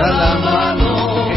da la mano,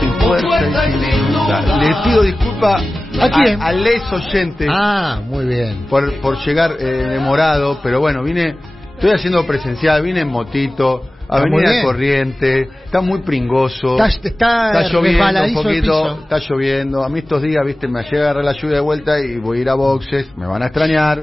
sin fuerza y sin voluntad. Le pido disculpas ¿A quién? A, les oyentes Ah, muy bien. por, por llegar eh, demorado, pero bueno, vine, estoy haciendo presencial, vine en motito, avenida. Corriente, está muy pringoso. Está, está, Está lloviendo un poquito, está lloviendo. A mí estos días, viste, me llega a agarrar la lluvia de vuelta y voy a ir a boxes. Me van a extrañar,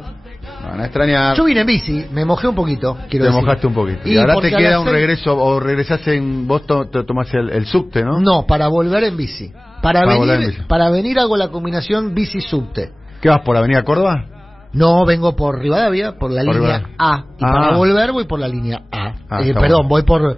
me van a extrañar. Yo vine en bici, me mojé un poquito. Quiero te decir. mojaste un poquito. Y, Y ahora te queda un seis- regreso, o regresás en. Vos to- te tomás el, el subte, ¿no? No, para volver en bici. Para, Para volver en venir, bici. para venir hago la combinación bici-subte. ¿Qué vas por Avenida Córdoba? No, vengo por Rivadavia, por la Por línea Rivadavia. A. Y Ah. para volver voy por la línea A. Ah, Eh, perdón, bueno. voy por...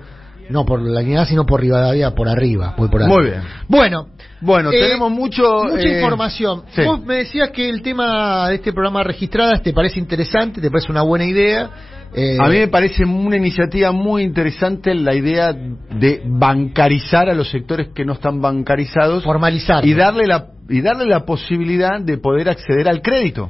No por la línea A, sino por Rivadavia, por arriba. Voy por arriba. Muy bien. Bueno. Bueno, eh, tenemos mucho. Mucha eh, información. sí. Vos me decías que el tema de este programa registradas te parece interesante, te parece una buena idea. Eh, A mí me parece una iniciativa muy interesante la idea de bancarizar a los sectores que no están bancarizados formalizar. y darle la y darle la posibilidad de poder acceder al crédito.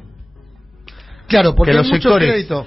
Claro, porque que hay los mucho sectores- crédito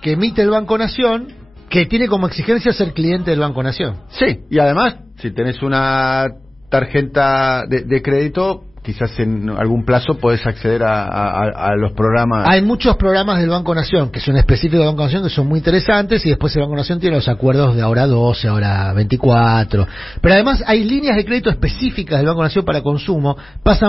que emite el Banco Nación, que tiene como exigencia ser cliente del Banco Nación. Sí, y además, si tenés una tarjeta de, de crédito, quizás en algún plazo podés acceder a, a- a los programas. Hay muchos programas del Banco Nación que son específicos del Banco Nación que son muy interesantes y después el Banco Nación tiene los acuerdos de ahora 12, ahora 24. Pero además hay líneas de crédito específicas del Banco Nación para consumo. Pasa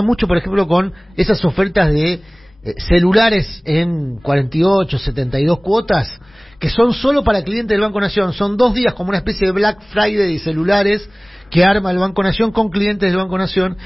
mucho, por ejemplo, con esas ofertas de eh, celulares en 48, 72 cuotas que son solo para clientes del Banco Nación. Son dos días como una especie de Black Friday de celulares que arma el Banco Nación con clientes del Banco Nación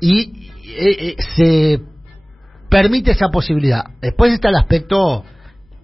y eh, eh, se permite esa posibilidad. Después está el aspecto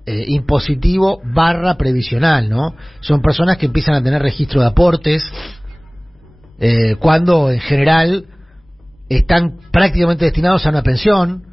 eh, impositivo barra previsional, ¿no? Son personas que empiezan a tener registro de aportes eh, cuando en general están prácticamente destinados a una pensión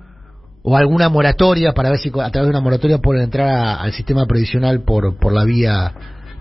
o alguna moratoria para ver si a través de una moratoria pueden entrar a- al sistema previsional por, por la vía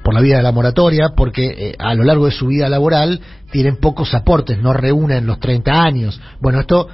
por la vía de la moratoria porque eh, a lo largo de su vida laboral tienen pocos aportes, no reúnen los 30 años. Bueno, esto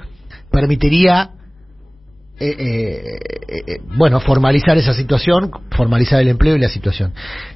permitiría eh, eh, eh, eh, bueno, formalizar esa situación, formalizar el empleo y la situación.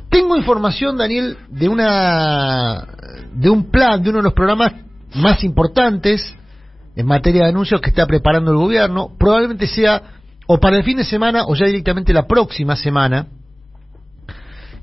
Tengo información, Daniel, de una de un plan, de uno de los programas más importantes en materia de anuncios que está preparando el gobierno, probablemente sea o para el fin de semana o ya directamente la próxima semana,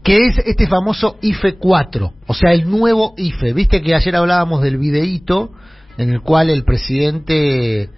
que es este famoso IFE 4, o sea, el nuevo IFE. Viste que ayer hablábamos del videíto en el cual el presidente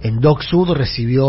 en Doc Sud recibió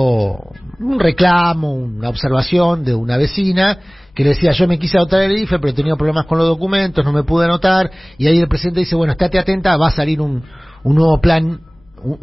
un reclamo, una observación de una vecina que le decía yo me quise anotar el IFE pero tenía problemas con los documentos, no me pude anotar y ahí el presidente dice bueno estate atenta, va a salir un, nuevo plan,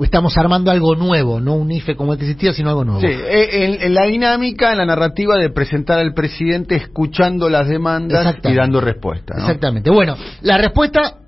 estamos armando algo nuevo, no un IFE como el que existía sino algo nuevo. Sí, eh, en, en la dinámica, en la narrativa de presentar al presidente escuchando las demandas y dando respuesta. ¿no? Exactamente. Bueno, la respuesta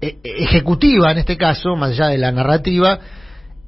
eh, ejecutiva en este caso, más allá de la narrativa,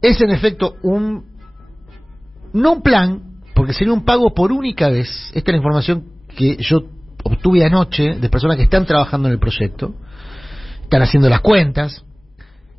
es en efecto un no un plan, porque sería un pago por única vez. Esta es la información que yo obtuve anoche de personas que están trabajando en el proyecto, están haciendo las cuentas.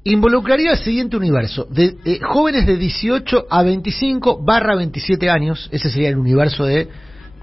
Involucraría el siguiente universo, de eh, jóvenes de 18 a 25 barra 27 años, ese sería el universo de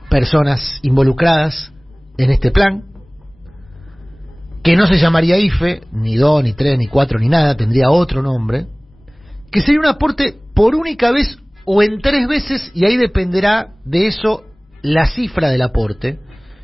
personas involucradas en este plan, que no se llamaría IFE, ni 2, ni 3, ni 4, ni nada, tendría otro nombre, que sería un aporte por única vez o en tres veces, y ahí dependerá de eso la cifra del aporte,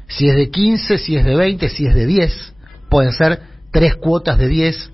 si es de 15, si es de 20, si es de 10, pueden ser tres cuotas de 10,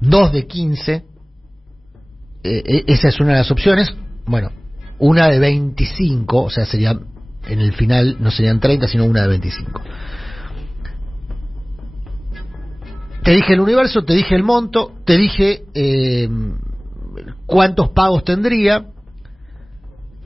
dos de 15, eh, eh, esa es una de las opciones, bueno, una de 25, o sea, sería en el final no serían 30, sino una de 25. Te dije el universo, te dije el monto, te dije eh, cuántos pagos tendría.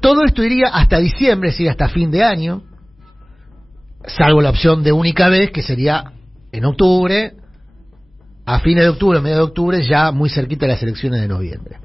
Todo esto iría hasta diciembre, es decir, hasta fin de año, salvo la opción de única vez, que sería en octubre, a fines de octubre, medio de octubre, ya muy cerquita de las elecciones de noviembre.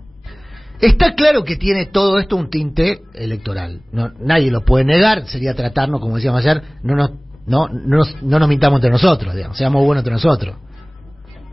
Está claro que tiene todo esto un tinte electoral. No, nadie lo puede negar. Sería tratarnos, como decíamos ayer, no nos, no, no, nos, no nos mintamos entre nosotros, digamos, seamos buenos entre nosotros.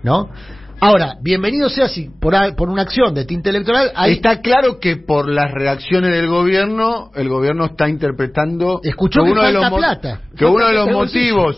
¿No? Ahora, bienvenido sea si por, por una acción de tinte electoral, ahí Está claro que por las reacciones del gobierno, el gobierno está interpretando Escuchó que uno de los plata. que Falta uno de los motivos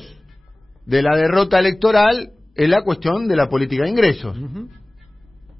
de la derrota electoral es la cuestión de la política de ingresos.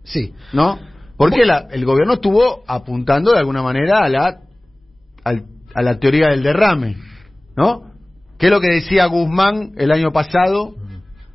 Sí. ¿No? Porque la, el gobierno estuvo apuntando de alguna manera a la, al- a la teoría del derrame. ¿No? ¿Qué es lo que decía Guzmán el año pasado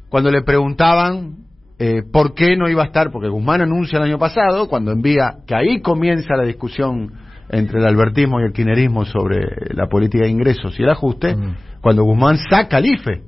cuando le preguntaban eh, por qué no iba a estar? Porque Guzmán anuncia el año pasado, cuando envía, que ahí comienza la discusión entre el albertismo y el kirchnerismo sobre la política de ingresos y el ajuste, cuando Guzmán saca el IFE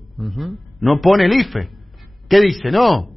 no pone el IFE. ¿Qué dice? No,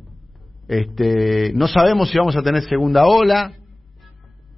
este, no sabemos si vamos a tener segunda ola,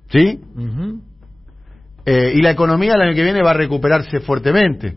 ¿sí? Eh, y la economía el año que viene va a recuperarse fuertemente.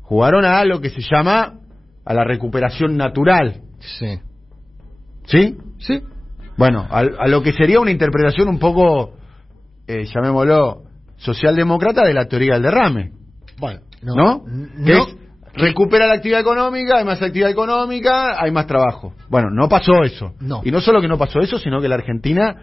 Jugaron a lo que se llama a la recuperación natural, Sí. ¿sí? Sí. Bueno, a, a lo que sería una interpretación un poco, eh, llamémoslo, socialdemócrata de la teoría del derrame. Bueno, ¿no? no. Que no. es recupera la actividad económica, hay más actividad económica, hay más trabajo. Bueno, no pasó eso. No. Y no solo que no pasó eso, sino que la Argentina,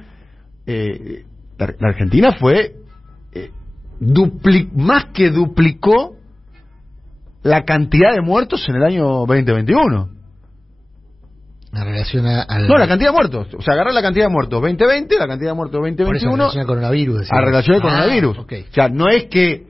eh, la, la Argentina fue eh, dupli- más que duplicó la cantidad de muertos en el año 2021. En relación a, al. No, la cantidad de muertos. O sea, agarrar la cantidad de muertos 2020, la cantidad de muertos Por eso, en 2021 relación al coronavirus. a relación al Ah, coronavirus. ok. O sea, no es que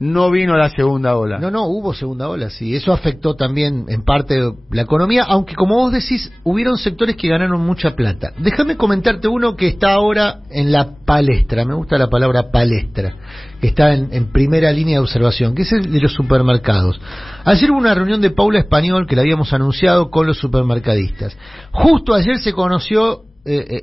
no vino la segunda ola. No, no, hubo segunda ola, sí. Eso afectó también en parte la economía, aunque como vos decís, hubieron sectores que ganaron mucha plata. Déjame comentarte uno que está ahora en la palestra, me gusta la palabra palestra, que está en, primera línea de observación, que es el de los supermercados. Ayer hubo una reunión de Paula Español que la habíamos anunciado con los supermercadistas. Justo ayer se conoció eh, eh,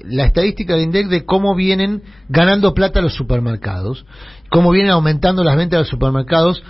la estadística de INDEC de cómo vienen ganando plata los supermercados, cómo vienen aumentando las ventas de los supermercados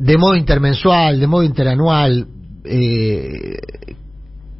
de modo intermensual, de modo interanual, eh,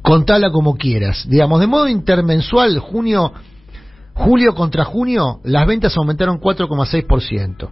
contala como quieras. Digamos, de modo intermensual, junio, julio contra junio, las ventas aumentaron 4,6%.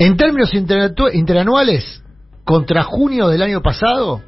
En términos interanuales, contra junio del año pasado,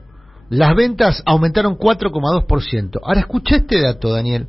las ventas aumentaron 4,2%. Ahora escucha este dato, Daniel.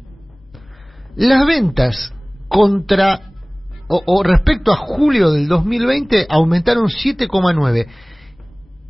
Las ventas contra o, o respecto a julio del 2020 aumentaron 7,9.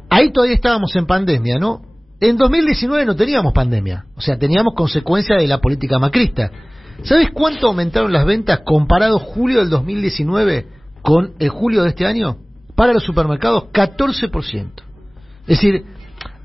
Ahí todavía estábamos en pandemia, ¿no? En 2019 no teníamos pandemia, o sea, teníamos consecuencia de la política macrista. ¿Sabes cuánto aumentaron las ventas comparado julio del 2019 con el julio de este año? Para los supermercados, 14%. Es decir,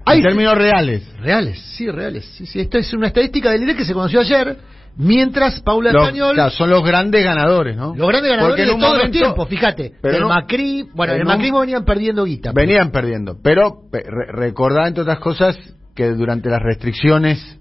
hay En términos reales. reales, sí, reales. Sí, sí. Esta es una estadística del INE que se conoció ayer, mientras Paula Los- Español claro, son los grandes ganadores, ¿no? los grandes ganadores en de todos los momento- tiempos, fíjate. pero el Macri, bueno, en el macrismo venían perdiendo guita. pues. Venían perdiendo. Pero pe- re- recordá, entre otras cosas, que durante las restricciones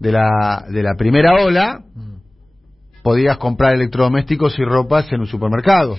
de la, de la primera ola, Mm. podías comprar electrodomésticos y ropas en un supermercado.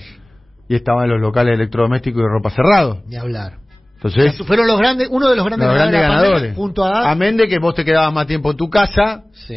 Y estaban los locales de electrodomésticos y ropa cerrados. Ni hablar. Entonces, fueron los grandes, uno de los grandes los grandes ganadores, ganadores. junto a... Amén de que vos te quedabas más tiempo en tu casa, Sí.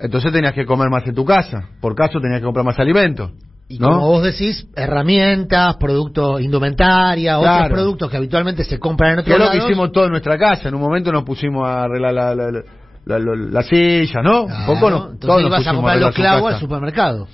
Entonces tenías que comer más en tu casa. Por caso tenías que comprar más alimentos. Y ¿no? como vos decís, herramientas, productos, indumentaria, otros productos que habitualmente se compran en otros es lo que lados. hicimos todo en nuestra casa. En un momento nos pusimos a arreglar la, la, la, la- la- la silla, ¿no? Claro, un poco no. todos entonces nos ibas a comprar arreglar los clavos al supermercado.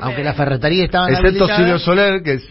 Aunque la ferretería estaba Excepto Silvio Soler, que es.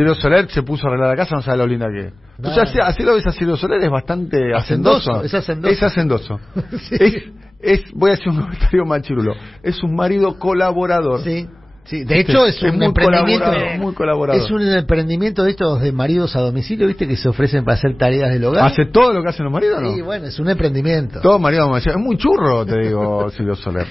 Silvio Soler se puso a arreglar la casa, no sabe lo linda que es. Sea, así, así lo ves a Silvio Soler, es bastante Hacendoso, hacendoso. es hacendoso. Es hacendoso. Sí. es, es, voy a hacer un comentario machirulo. Es un marido colaborador. Sí. Sí, de hecho es, un muy emprendimiento colaborador, muy colaborador. es un emprendimiento de estos de maridos a domicilio, ¿viste? Que se ofrecen para hacer tareas del hogar. ¿Hace todo lo que hacen los maridos no? Sí, bueno, es un emprendimiento. Todo marido me decía, es muy churro, te digo, Silvio Soler.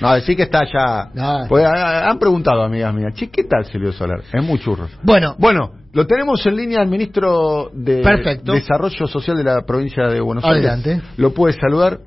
No, decir que está ya. No. Pues, ah, han preguntado amigas mías, che, ¿qué tal Silvio Soler? Es muy churro. Bueno, Bueno, lo tenemos en línea al ministro de Perfecto. Desarrollo Social de la provincia de Buenos Adelante. Aires. Lo puede saludar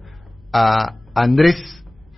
a Andrés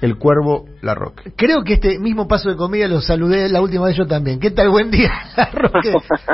el Cuervo Larroque. creo que este mismo paso de comida lo saludé la última vez yo también. ¿Qué tal? Buen día, Larroque.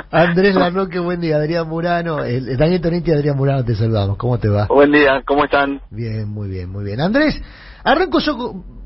Andrés Larroque, buen día. Adrián Murano, el, el Daniel Toniti y Adrián Murano te saludamos. ¿Cómo te va? Buen día, ¿cómo están? Bien, muy bien, muy bien. Andrés, arranco yo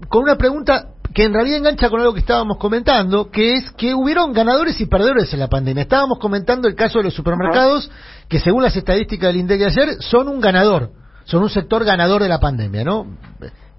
con una pregunta que en realidad engancha con algo que estábamos comentando, que es que hubieron ganadores y perdedores en la pandemia. Estábamos comentando el caso de los supermercados, que según las estadísticas del INDEC de ayer, son un ganador, son un sector ganador de la pandemia, ¿no?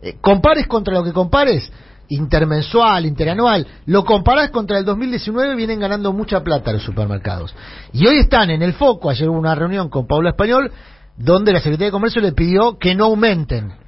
Eh, compares contra lo que compares, intermensual, interanual, lo comparás contra el 2019, vienen ganando mucha plata los supermercados. Y hoy están en el foco, ayer hubo una reunión con Paula Español, donde la Secretaría de Comercio le pidió que no aumenten.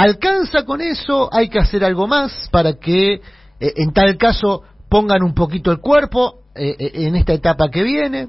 ¿Alcanza con eso? ¿Hay que hacer algo más para que eh, en tal caso pongan un poquito el cuerpo eh, eh, en esta etapa que viene?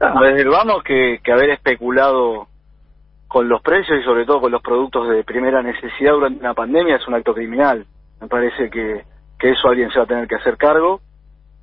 desde vamos que, que haber especulado con los precios y sobre todo con los productos de primera necesidad durante una pandemia es un acto criminal. Me parece que, que eso alguien se va a tener que hacer cargo.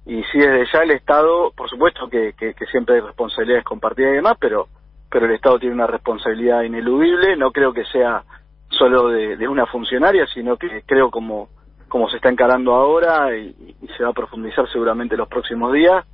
Y si desde ya el Estado, por supuesto que, que, que siempre hay responsabilidades compartidas y demás, pero, pero el Estado tiene una responsabilidad ineludible. No creo que sea solo de, una funcionaria, sino que creo como, como se está encarando ahora y, se va a profundizar seguramente los próximos días.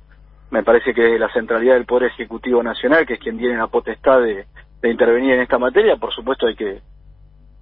Me parece que la centralidad del Poder Ejecutivo Nacional, que es quien tiene la potestad de, de intervenir en esta materia, por supuesto hay que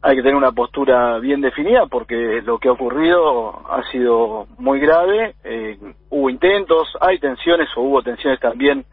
hay que tener una postura bien definida porque lo que ha ocurrido ha sido muy grave. Eh, hubo intentos, hay tensiones o hubo tensiones también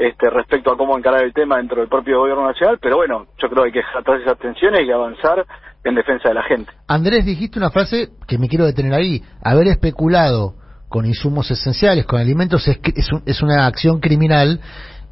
este, respecto a cómo encarar el tema dentro del propio gobierno nacional, pero bueno, yo creo que hay que dejar esas tensiones y avanzar en defensa de la gente. Andrés, dijiste una frase que me quiero detener ahí. Haber especulado con insumos esenciales, con alimentos, es, es, un, es una acción criminal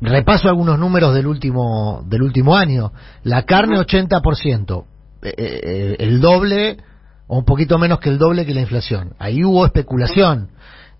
repaso algunos números del último del último año. La carne 80%, eh, eh, el doble o un poquito menos que el doble que la inflación. Ahí hubo especulación.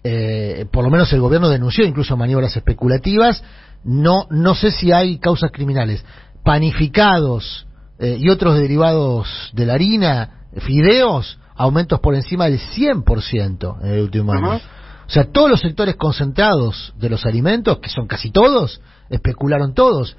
Eh, por lo menos el gobierno denunció incluso maniobras especulativas. No no sé si hay causas criminales. Panificados eh, y otros derivados de la harina, fideos, aumentos por encima del 100% en el último año. O sea, todos los sectores concentrados de los alimentos, que son casi todos, especularon todos.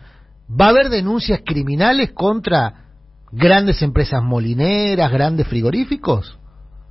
¿Va a haber denuncias criminales contra grandes empresas molineras, grandes frigoríficos?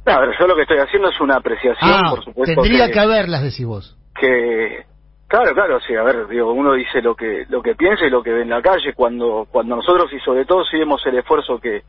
No, pero yo lo que estoy haciendo es una apreciación, Ah, por supuesto. tendría que, que haberlas, decís vos. que claro claro sí a ver digo uno dice lo que lo que piensa y lo que ve en la calle. Cuando cuando nosotros y sobre todo si vemos el esfuerzo que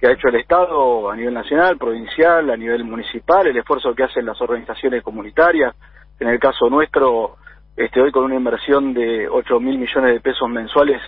que ha hecho el Estado a nivel nacional, provincial, a nivel municipal, el esfuerzo que hacen las organizaciones comunitarias, en el caso nuestro, este hoy con una inversión de 8 mil millones de pesos mensuales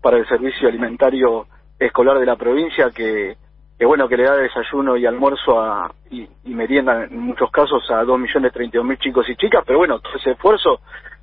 para el servicio alimentario escolar de la provincia que, que bueno que le da desayuno y almuerzo a, y, merienda en muchos casos a 2 millones 32 mil chicos y chicas, pero bueno, todo ese esfuerzo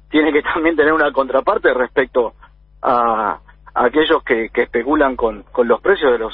tiene que también tener una contraparte respecto a, aquellos que, que especulan con, con los precios de los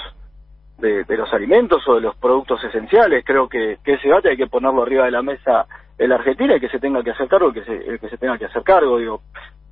de, los alimentos o de los productos esenciales. Creo que, que, ese debate hay que ponerlo arriba de la mesa en la Argentina y que se tenga que hacer cargo, el que se, el que se tenga que hacer cargo. Digo,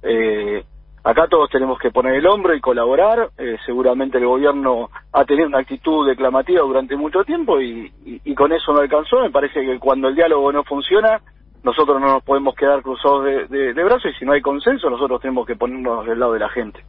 eh, acá todos tenemos que poner el hombro y colaborar. Eh, seguramente el gobierno ha tenido una actitud declamativa durante mucho tiempo y, y, con eso no alcanzó. Me parece que cuando el diálogo no funciona, nosotros no nos podemos quedar cruzados de, de, de brazos y si no hay consenso, nosotros tenemos que ponernos del lado de la gente.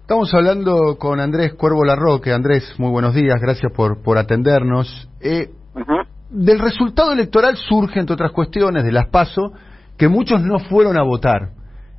Estamos hablando con Andrés Cuervo Larroque. Andrés, muy buenos días, gracias por, por atendernos. Eh, uh -huh. Del resultado electoral surge, entre otras cuestiones, de las PASO, que muchos no fueron a votar.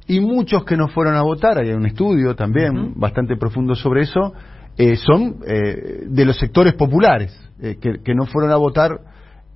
Y muchos que no fueron a votar, hay un estudio también uh -huh. bastante profundo sobre eso, eh, son eh, de los sectores populares, eh, que, que, no fueron a votar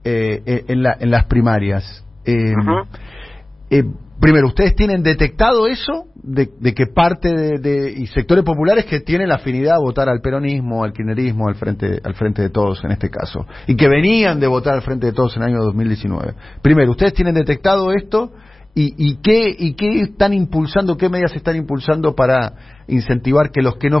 eh, en, la, en, las primarias. Uh -huh. primero, ¿ustedes tienen detectado eso? De, de que parte de, de, y sectores populares que tienen la afinidad a votar al peronismo, al kirchnerismo, al frente, al frente de todos en este caso, y que venían de votar al frente de todos en el año 2019. Primero, ¿ustedes tienen detectado esto? ¿Y, y, qué, ¿Y qué están impulsando, qué medidas están impulsando para incentivar que los que no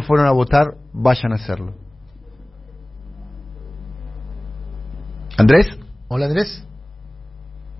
fueron a votar vayan a hacerlo? ¿Andrés? Hola Andrés.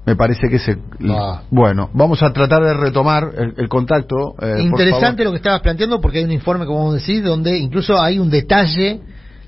Me parece que se. Ah. Bueno, vamos a tratar de retomar el, el contacto. Eh, Interesante lo que estabas planteando, porque hay un informe, como vos decís, donde incluso hay un detalle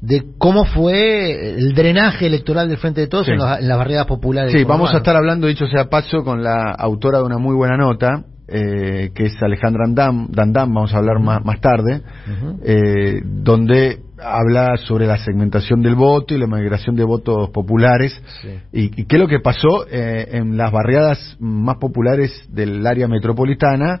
de cómo fue el drenaje electoral del Frente de Todos sí. en, los, en, las barriadas populares. Sí, vamos a estar hablando, dicho sea paso, con la autora de una muy buena nota, eh, que es Alejandra Dandam, Dandam vamos a hablar más, más tarde, uh -huh. eh, donde habla sobre la segmentación del voto y la migración de votos populares sí. y, y, qué es lo que pasó eh, en las barriadas más populares del área metropolitana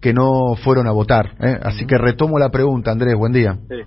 que no fueron a votar. ¿eh? Así uh -huh. que retomo la pregunta, Andrés, buen día. Sí.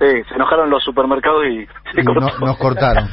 Sí, se enojaron los supermercados y, y no, nos cortaron.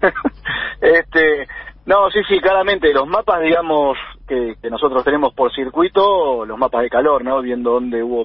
este, no, sí, sí, claramente los mapas, digamos, que, nosotros tenemos por circuito, los mapas de calor, ¿no? Viendo dónde hubo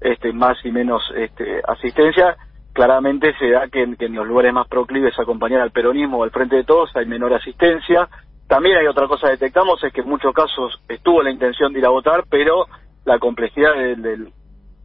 este más y menos este asistencia, claramente se da que, que en los lugares más proclives a acompañar al peronismo o al frente de todos hay menor asistencia. También hay otra cosa que detectamos, es que en muchos casos estuvo la intención de ir a votar, pero la complejidad del, del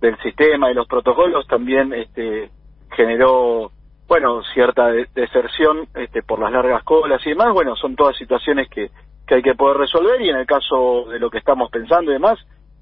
del sistema y los protocolos también este, generó bueno cierta deserción este, por las largas colas y demás bueno son todas situaciones que, que hay que poder resolver y en el caso de lo que estamos pensando y demás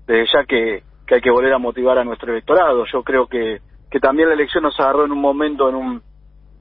desde ya que, que hay que volver a motivar a nuestro electorado. Yo creo que que también la elección nos agarró en un momento en un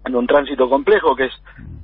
en un tránsito complejo que es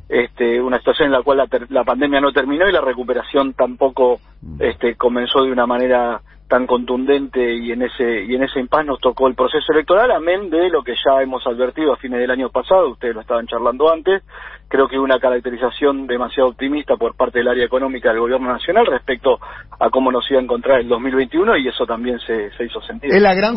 este, una situación en la cual la, la pandemia no terminó y la recuperación tampoco este, comenzó de una manera tan contundente y en ese y en ese impas nos tocó el proceso electoral, amén de lo que ya hemos advertido a fines del año pasado, ustedes lo estaban charlando antes, creo que una caracterización demasiado optimista por parte del área económica del gobierno nacional respecto a cómo nos iba a encontrar el 2021 y eso también se, se hizo sentir. Es la gran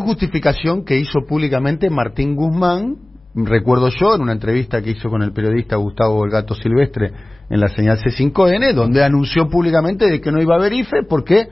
justificación que hizo públicamente Martín Guzmán, recuerdo yo, en una entrevista que hizo con el periodista Gustavo El Gato Silvestre en la señal C5N, donde anunció públicamente de que no iba a haber IFE porque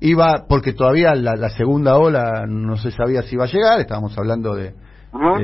iba porque todavía la, segunda ola no se sabía si iba a llegar, estábamos hablando de,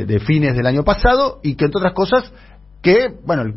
de, fines del año pasado, y que entre otras cosas, que, bueno,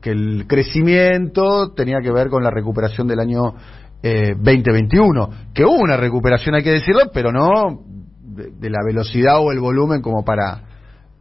que el crecimiento tenía que ver con la recuperación del año eh, 2021, que hubo una recuperación, hay que decirlo, pero no de, la velocidad o el volumen como para,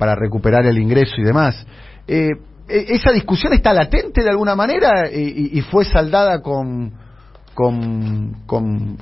para recuperar el ingreso y demás. Eh, e, ¿Esa discusión está latente de alguna manera y fue saldada con con,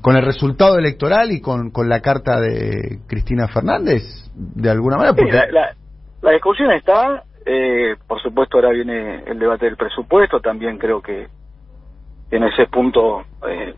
con, el resultado electoral y con, con la carta de Cristina Fernández, de alguna manera. Porque... la, la, discusión está, eh, por supuesto ahora viene el debate del presupuesto, también creo que en ese punto eh,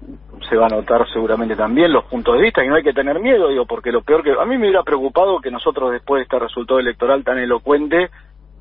se va a notar seguramente también los puntos de vista y no hay que tener miedo, digo, porque lo peor que a mí me hubiera preocupado que nosotros después de este resultado electoral tan elocuente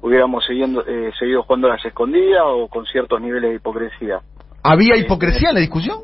hubiéramos seguido, eh, seguido jugando a las escondidas o con ciertos niveles de hipocresía. ¿Había hipocresía en la discusión?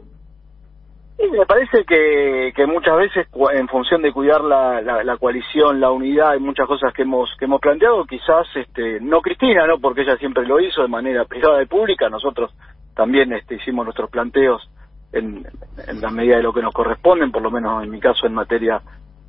Sí, me parece que, que muchas veces en función de cuidar la, la, coalición, la unidad y muchas cosas que hemos que hemos planteado, quizás este no Cristina, no porque ella siempre lo hizo de manera privada y pública, nosotros también este hicimos nuestros planteos en, en la medida de lo que nos corresponden, por lo menos en mi caso en materia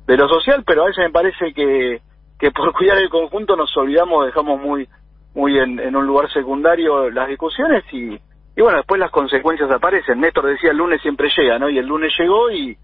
de lo social, pero a veces me parece que que por cuidar el conjunto nos olvidamos, dejamos muy muy en, un lugar secundario las discusiones y y bueno, después las consecuencias aparecen. Néstor decía el lunes siempre llega, ¿no? Y el lunes llegó y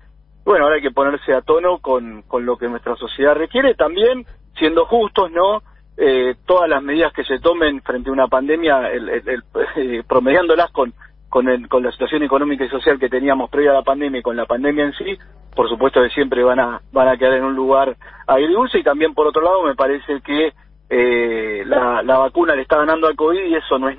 bueno, ahora hay que ponerse a tono con, con lo que nuestra sociedad requiere, también siendo justos, ¿no? Eh, todas las medidas que se tomen frente a una pandemia, el, eh, promediándolas con, con, el, con la situación económica y social que teníamos previa a la pandemia y con la pandemia en sí, por supuesto que siempre van a, van a quedar en un lugar agridulce y también por otro lado me parece que eh, la, la, vacuna le está ganando al COVID y eso no es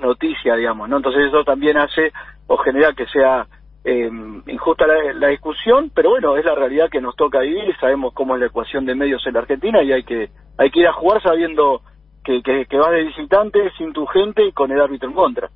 noticia, digamos, ¿no? Entonces eso también hace o genera que sea eh, injusta la, discusión, pero bueno, es la realidad que nos toca vivir, sabemos cómo es la ecuación de medios en la Argentina y hay que, hay que ir a jugar sabiendo que, que, que vas de visitante sin tu gente y con el árbitro en contra.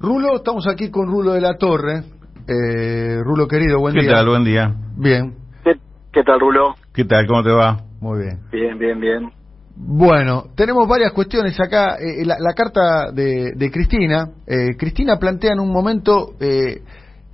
Rulo, estamos aquí con Rulo de la Torre. Eh, Rulo querido, buen día. ¿Qué tal? Buen día. Bien. ¿Qué, ¿Qué tal, Rulo? ¿Qué tal? ¿Cómo te va? Muy bien. Bien, bien, bien. Bueno, tenemos varias cuestiones acá. Eh, la, carta de, Cristina. Eh, Cristina plantea en un momento, eh,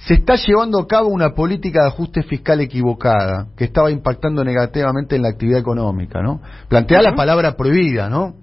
se está llevando a cabo una política de ajuste fiscal equivocada, que estaba impactando negativamente en la actividad económica, ¿no? Plantea la palabra prohibida, ¿no?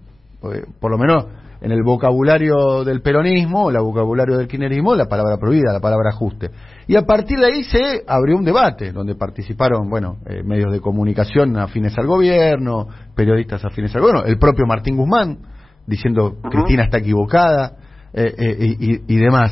por lo menos en el vocabulario del peronismo, el vocabulario del kirchnerismo, la palabra prohibida, la palabra ajuste. Y a partir de ahí se abrió un debate, donde participaron, bueno, eh, medios de comunicación afines al gobierno, periodistas afines al gobierno, el propio Martín Guzmán, diciendo Cristina está equivocada, eh, eh, y, y, demás.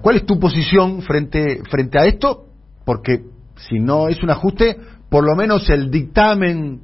¿Cuál es tu posición frente, frente a esto? Porque si no es un ajuste, por lo menos el dictamen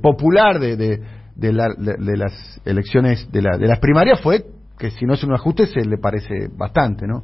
popular de, de la, de, las elecciones, de, la, de las primarias fue que si no es un ajuste se le parece bastante, ¿no?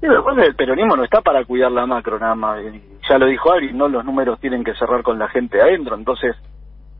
Sí, pero el peronismo no está para cuidar la macro nada más. Ya lo dijo Ari, no los números tienen que cerrar con la gente adentro, entonces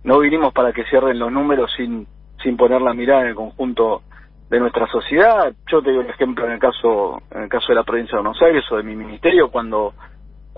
no vinimos para que cierren los números sin, sin poner la mirada en el conjunto de nuestra sociedad. Yo te doy un ejemplo en el caso en el caso de la provincia de Buenos Aires o de mi ministerio cuando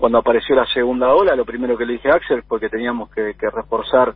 cuando apareció la segunda ola, lo primero que le dije a Axel fue que teníamos que, reforzar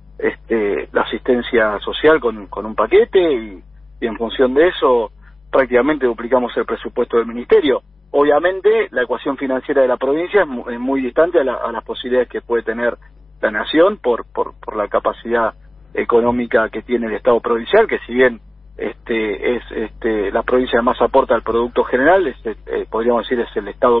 este, la asistencia social con, un paquete y, en función de eso prácticamente duplicamos el presupuesto del ministerio. Obviamente la ecuación financiera de la provincia es muy, distante a, las posibilidades que puede tener la nación por, por, por la capacidad económica que tiene el Estado provincial, que si bien este es este la provincia que más aporta al producto general, este, eh, podríamos decir es el estado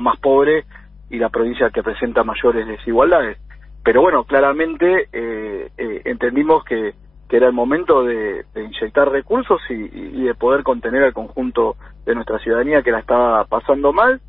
más pobre y la provincia que presenta mayores desigualdades. pero bueno, claramente eh, eh, entendimos que, era el momento de, inyectar recursos y, y, de poder contener al conjunto de nuestra ciudadanía que la estaba pasando mal.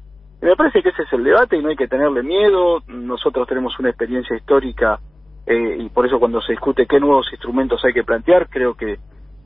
Y me parece que ese es el debate y no hay que tenerle miedo. Nosotros tenemos una experiencia histórica eh, y por eso cuando se discute qué nuevos instrumentos hay que plantear, creo que,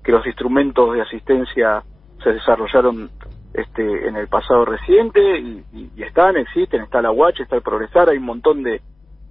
que los instrumentos de asistencia se desarrollaron este, en el pasado reciente y, están, existen, está la UACH, está el Progresar, hay un montón de,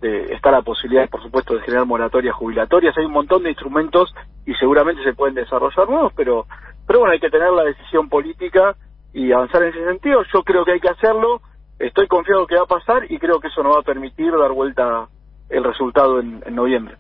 de, está la posibilidad, por supuesto, de generar moratorias jubilatorias, hay un montón de instrumentos y seguramente se pueden desarrollar nuevos, pero, pero bueno, hay que tener la decisión política y avanzar en ese sentido. Yo creo que hay que hacerlo, estoy confiado que va a pasar y creo que eso nos va a permitir dar vuelta el resultado en noviembre.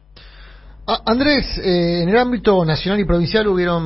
Andrés, eh, en el ámbito nacional y provincial hubieron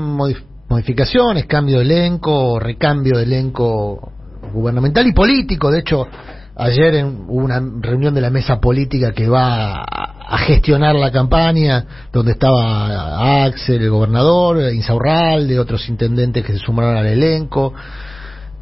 modificaciones, cambio de elenco, recambio de elenco gubernamental y político. De hecho, ayer en, hubo una reunión de la mesa política que va a, gestionar la campaña, donde estaba Axel, el gobernador, Insaurralde, otros intendentes que se sumaron al elenco.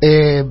Eh,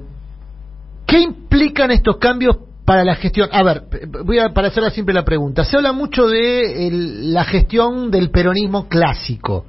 ¿Qué implican estos cambios para la gestión. A ver, voy a para hacerla siempre la pregunta. Se habla mucho de la gestión del peronismo clásico.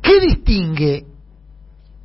¿Qué distingue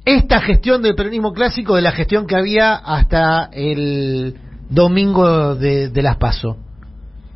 esta gestión del peronismo clásico de la gestión que había hasta el domingo de, las PASO?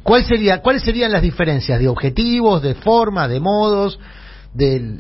¿Cuál sería, ¿Cuáles serían las diferencias de objetivos, de forma, de modos, de,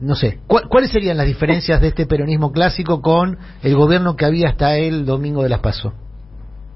no sé, ¿cuáles serían las diferencias de este peronismo clásico con el gobierno que había hasta el domingo de las PASO?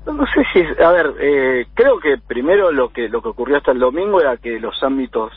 No sé si, a ver, eh, creo que primero lo que lo que ocurrió hasta el domingo era que los ámbitos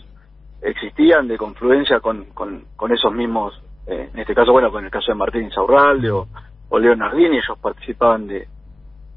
existían de confluencia con, con, con esos mismos, eh, en este caso, bueno, con el caso de Martín Insaurralde o, o Leonardini, ellos participaban de,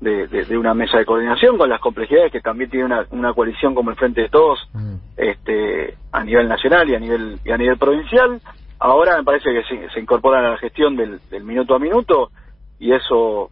de, de, una mesa de coordinación con las complejidades que también tiene una, una coalición como el Frente de Todos mm. este, a nivel nacional y a nivel y a nivel provincial. Ahora me parece que se, se incorporan a la gestión del, del minuto a minuto y eso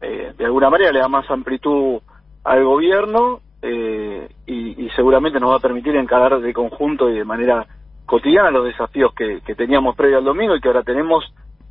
eh, de alguna manera le da más amplitud al gobierno eh, y, seguramente nos va a permitir encarar de conjunto y de manera cotidiana los desafíos que, teníamos previo al domingo y que ahora tenemos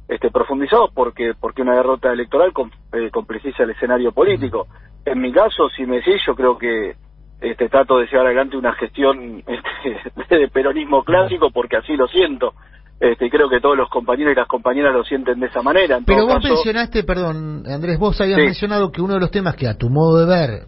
este, profundizados porque porque una derrota electoral eh, complejiza el escenario político. En mi caso, si me decís, yo creo que este, trato de llevar adelante una gestión este, de peronismo clásico porque así lo siento. Este, creo que todos los compañeros y las compañeras lo sienten de esa manera. Pero vos mencionaste, perdón, Andrés, vos habías mencionado que uno de los temas que a tu modo de ver,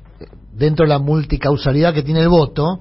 dentro de la multicausalidad que tiene el voto,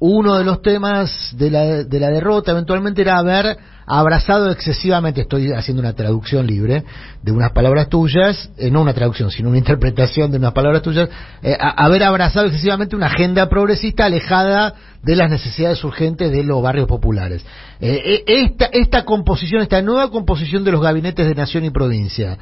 uno de los temas de la, de la derrota eventualmente era haber abrazado excesivamente, estoy haciendo una traducción libre de unas palabras tuyas, eh, no una traducción, sino una interpretación de unas palabras tuyas, eh, haber abrazado excesivamente una agenda progresista alejada de las necesidades urgentes de los barrios populares. Eh, esta, esta composición, esta nueva composición de los gabinetes de nación y provincia,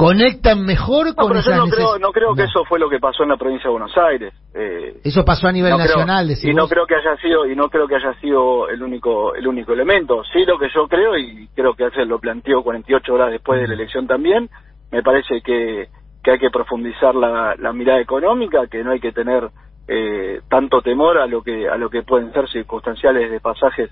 conectan mejor con no, no creo, no creo que eso fue lo que pasó en la provincia de Buenos Aires. Eh, eso pasó a nivel nacional, y no creo que haya sido y no creo que haya sido el único el único elemento. Sí, lo que yo creo y creo que hace lo planteó 48 horas después de la elección también. Me parece que que hay que profundizar la, la mirada económica, que no hay que tener eh, tanto temor a lo que a lo que pueden ser circunstanciales de pasajes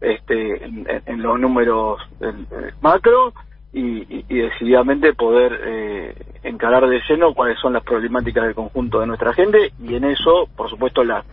este en, en los números macro y, y, decididamente poder eh, encarar de lleno cuáles son las problemáticas del conjunto de nuestra gente y en eso, por supuesto, las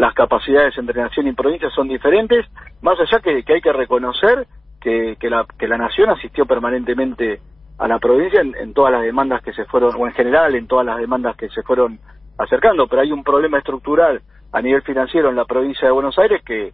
las capacidades entre nación y provincia son diferentes, más allá que, que hay que reconocer que, que, la, que la nación asistió permanentemente a la provincia en, todas las demandas que se fueron, o en general en todas las demandas que se fueron acercando, pero hay un problema estructural a nivel financiero en la provincia de Buenos Aires que,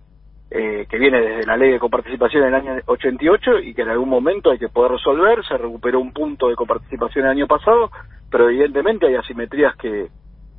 eh, que viene desde la ley de coparticipación en el año 88 y que en algún momento hay que poder resolver. Se recuperó un punto de coparticipación el año pasado, pero evidentemente hay asimetrías que,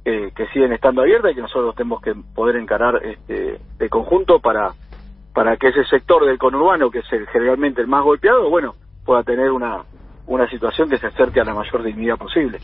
que siguen estando abiertas y que nosotros tenemos que poder encarar este, de conjunto para, para que ese sector del conurbano, que es el, generalmente el más golpeado, bueno, pueda tener una, una situación que se acerque a la mayor dignidad posible.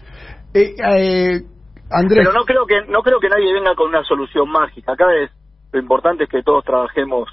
Eh, eh, Andrés. Pero no creo que no creo que nadie venga con una solución mágica. Acá es lo importante es que todos trabajemos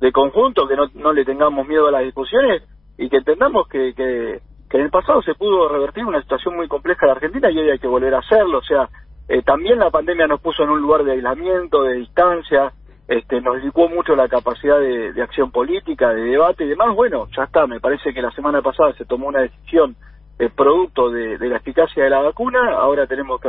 de conjunto, que no, no le tengamos miedo a las discusiones y que entendamos que, en el pasado se pudo revertir una situación muy compleja de Argentina y hoy hay que volver a hacerlo. O sea, eh, también la pandemia nos puso en un lugar de aislamiento, de distancia, este, nos licuó mucho la capacidad de, acción política, de debate y demás. Bueno, ya está, me parece que la semana pasada se tomó una decisión eh, producto de, la eficacia de la vacuna, ahora tenemos que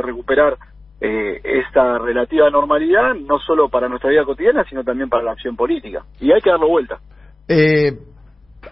recuperar eh, esta relativa normalidad, no solo para nuestra vida cotidiana, sino también para la acción política. Y hay que darlo vuelta. Eh,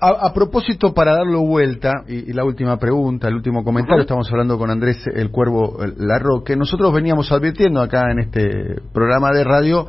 a, propósito, para darlo vuelta, y, la última pregunta, el último comentario, estamos hablando con Andrés el Cuervo Larroque. Nosotros veníamos advirtiendo acá en este programa de radio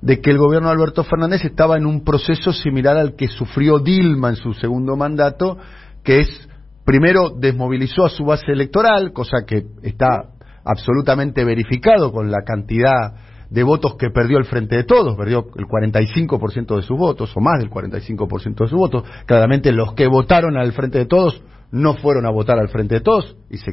de que el gobierno de Alberto Fernández estaba en un proceso similar al que sufrió Dilma en su segundo mandato, que es, primero, desmovilizó a su base electoral, cosa que está absolutamente verificado con la cantidad de votos que perdió el Frente de Todos, perdió el 45% de sus votos, o más del 45% de sus votos. Claramente los que votaron al Frente de Todos no fueron a votar al Frente de Todos y se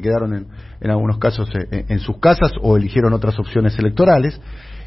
quedaron en, en algunos casos en, en, sus casas o eligieron otras opciones electorales.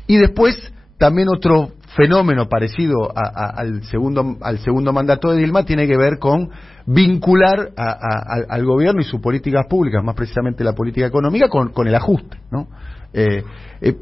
Y después también otro fenómeno parecido al, segundo, al segundo mandato de Dilma tiene que ver con vincular al gobierno y sus políticas públicas, más precisamente la política económica, con, el ajuste. ¿no? Eh, eh,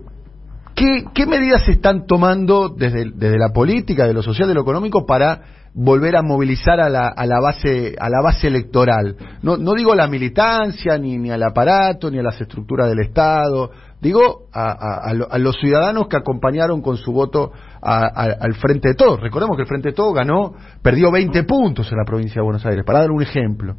¿qué, medidas se están tomando desde, desde la política, de lo social, de lo económico, para volver a movilizar a la, a la base a la base electoral no, no digo la militancia ni, ni al aparato ni a las estructuras del estado Digo, a, los ciudadanos que acompañaron con su voto al Frente de Todos. Recordemos que el Frente de Todos ganó, perdió 20 puntos en la provincia de Buenos Aires, para dar un ejemplo.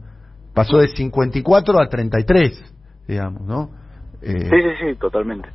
Pasó de 54 a 33, digamos, ¿no? Eh, sí, sí, sí, totalmente.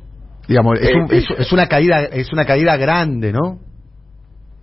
Digamos, es, eh, es, una caída es una caída grande, ¿no?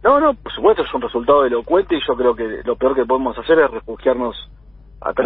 No, no, por supuesto es un resultado elocuente y yo creo que lo peor que podemos hacer es refugiarnos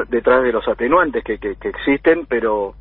detrás de los atenuantes que, que existen, pero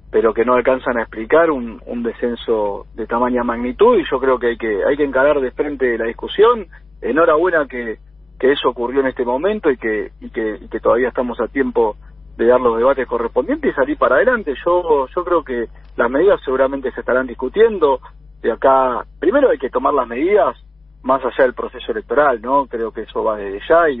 pero que no alcanzan a explicar un, descenso de tamaña magnitud y yo creo que hay que hay que encarar de frente la discusión. Enhorabuena que, que eso ocurrió en este momento y que y que, y que todavía estamos a tiempo de dar los debates correspondientes y salir para adelante. Yo yo creo que las medidas seguramente se estarán discutiendo. De acá primero hay que tomar las medidas más allá del proceso electoral no creo que eso va desde ya y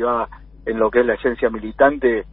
va en lo que es la esencia militante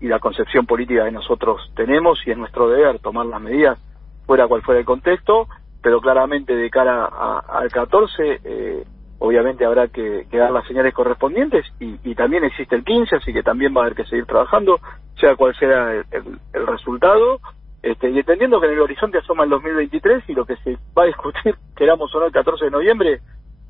y la concepción política que nosotros tenemos y es nuestro deber tomar las medidas fuera cual fuera el contexto, pero claramente de cara al 14 eh, obviamente habrá que, dar las señales correspondientes y, también existe el 15, así que también va a haber que seguir trabajando, sea cual sea el, resultado, este, y entendiendo que en el horizonte asoma el 2023 y lo que se va a discutir, queramos o no, el 14 de noviembre,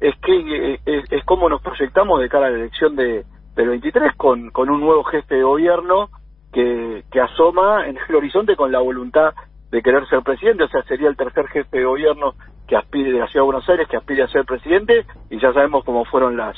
es que eh, es, es cómo nos proyectamos de cara a la elección de, del 23 con, con un nuevo jefe de gobierno que, que asoma en el horizonte con la voluntad de querer ser presidente, o sea, sería el tercer jefe de gobierno que aspire de la Ciudad de Buenos Aires, que aspire a ser presidente, y ya sabemos cómo fueron las,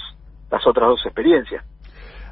las otras dos experiencias.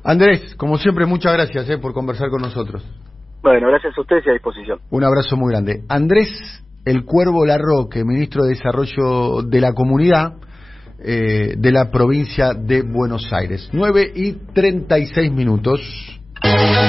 Andrés, como siempre, muchas gracias eh, por conversar con nosotros. Bueno, gracias a ustedes y a disposición. Un abrazo muy grande. Andrés El Cuervo Larroque, ministro de Desarrollo de la Comunidad, eh, de la provincia de Buenos Aires. 9 y 36 minutos.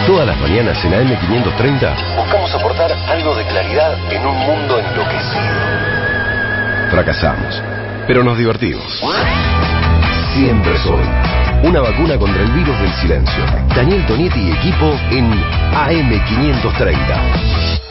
Todas las mañanas en AM530 buscamos aportar algo de claridad en un mundo enloquecido. Fracasamos, pero nos divertimos. Siempre soy. Una vacuna contra el virus del silencio. Daniel Tonietti y equipo en AM530.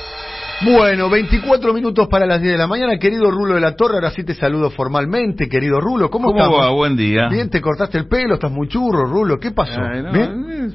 Bueno, 24 minutos para las 10 de la mañana. Querido Rulo de la Torre, ahora sí te saludo formalmente. Querido Rulo, ¿cómo, ¿Cómo va? Buen día. Bien, te cortaste el pelo, estás muy churro, Rulo. ¿Qué pasó?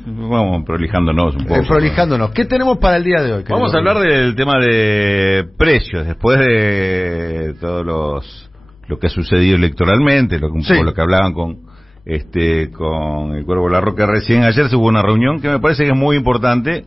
vamos prolijándonos un poco. Eh, prolijándonos. ¿Qué tenemos para el día de hoy? Vamos a hablar del tema de precios, después de todos los lo que ha sucedido electoralmente, lo, un poco lo que hablaban con este con el Cuervo La Roca recién ayer se hubo una reunión que me parece que es muy importante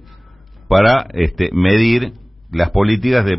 para este medir las políticas de,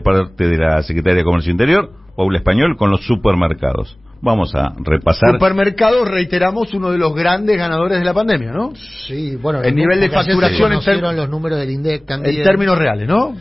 parte de la Secretaría de Comercio Interior, Paula Español, con los supermercados. Vamos a repasar. Supermercados, reiteramos, uno de los grandes ganadores de la pandemia, ¿no? Sí, bueno. El nivel de facturación en los números del INDEC también. En términos reales, ¿no?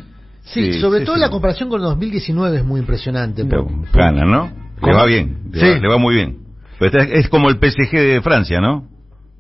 Sí, sobre todo la comparación con 2019 es muy impresionante. Pero, gana, ¿no? Le va bien, le, va, muy bien. es como el PSG de Francia, ¿no?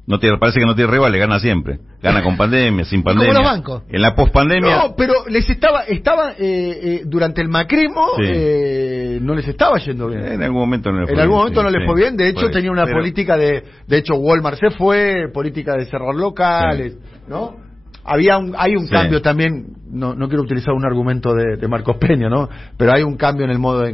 No tiene, parece que no tiene rival, le gana siempre. Gana con pandemia, sin pandemia. Como los bancos. En la pospandemia. No, pero les estaba, estaba eh, eh, durante el macrismo, eh, no les estaba yendo bien. En algún momento no les fue En algún momento no les fue bien. De hecho, tenía una política de, de hecho, Walmart se fue, política de cerrar locales, ¿no? Había un, hay un cambio también, no, no quiero utilizar un argumento de, Marcos Peña, ¿no? Pero hay un cambio en el modo de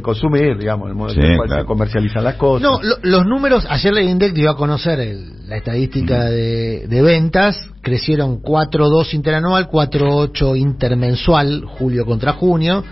consumir, digamos, el modo en el cual se comercializan las cosas. No, los números, ayer la Index dio a conocer la estadística de, de, ventas, crecieron 4.2 interanual, 4.8 intermensual, julio contra junio,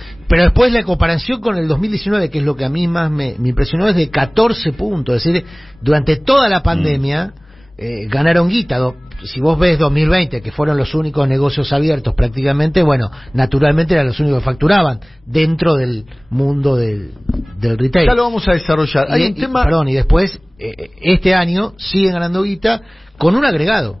pero después la comparación con el 2019, que es lo que a mí más me, impresionó, es de 14 puntos. Es decir, durante toda la pandemia eh, ganaron guita. Si vos ves 2020, que fueron los únicos negocios abiertos prácticamente, bueno, naturalmente eran los únicos que facturaban dentro del mundo del, del retail. Ya lo vamos a desarrollar. Hay un tema... Perdón, y después, eh, este año siguen ganando guita con un agregado.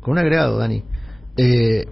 Con un agregado, Dani. Eh,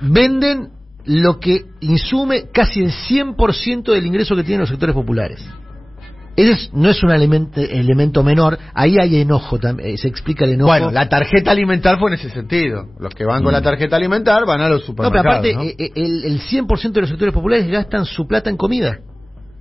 venden lo que insume casi el 100% del ingreso que tienen los sectores populares. Eso no es un elemento, elemento menor, ahí hay enojo, también, eh, se explica el enojo. Bueno, la tarjeta alimentar fue en ese sentido. Los que van con la mm. tarjeta alimentar van a los supermercados. No, pero aparte, eh, el, el 100% de los sectores populares gastan su plata en comida.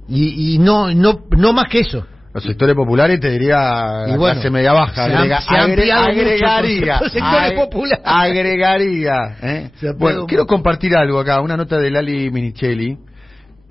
Y, y no, no, no más que eso. Los sectores populares te diría y clase media baja. agregaría. Agregaría. ¿eh? Bueno, quiero compartir algo acá, una nota de Lali Minichelli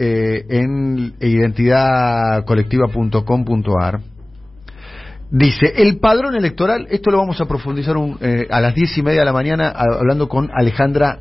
eh, en identidadcolectiva.com.ar. Dice, el padrón electoral, esto lo vamos a profundizar eh, a las diez y media de la mañana hablando con Alejandra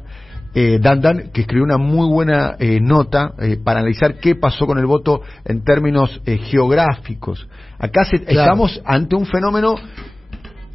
eh, Dandan, que escribió una muy buena eh, nota eh, para analizar qué pasó con el voto en términos geográficos. Acá estamos ante un fenómeno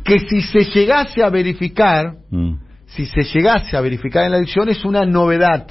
que si se llegase a verificar, mm. si se llegase a verificar en la elección es una novedad,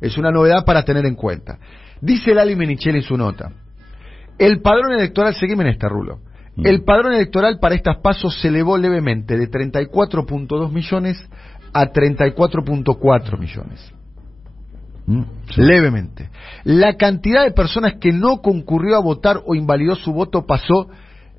es una novedad para tener en cuenta. Dice Lali Menichel en su nota, el padrón electoral, seguime en este rulo, mm. el padrón electoral para estas pasos se elevó levemente de 34.2 millones a 34.4 millones. ¿Mm? Levemente. La cantidad de personas que no concurrió a votar o invalidó su voto pasó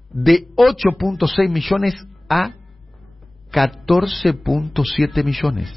de 8.6 millones a 14.7 millones.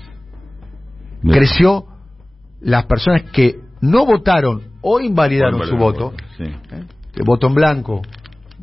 Creció las personas que no votaron o invalidaron su voto, ¿eh? voto en blanco,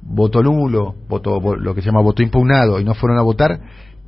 voto nulo, voto lo que se llama voto impugnado y no fueron a votar,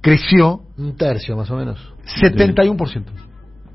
creció. Un tercio más o menos. 71%.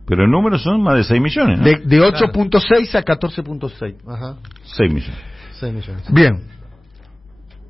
Pero el número son más de 6 millones. De, de 8.6 a 14.6. Ajá. 6 millones. 6 millones. Bien.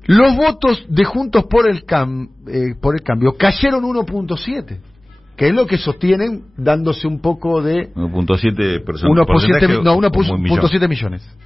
Los votos de Juntos por el, cam, eh, por el Cambio cayeron 1.7, que es lo que sostienen dándose un poco de... 1.7 personas. 1.7 no, 1.7 millones.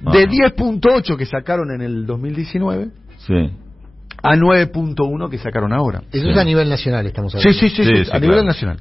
De 10.8 que sacaron en el 2019, sí a 9.1 que sacaron ahora. Eso es a nivel nacional, estamos hablando. Sí, sí, sí, a nivel nacional.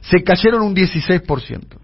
Se cayeron un 16%.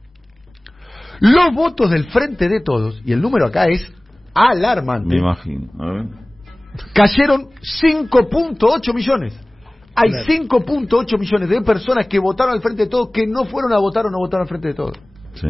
Los votos del Frente de Todos, y el número acá es alarmante. Me imagino. Cayeron 5.8 millones. Hay 5.8 millones de personas que votaron al Frente de Todos que no fueron a votar o no votaron al Frente de Todos. Sí.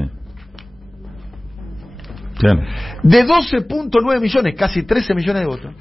De 12.9 millones, casi 13 millones de votos,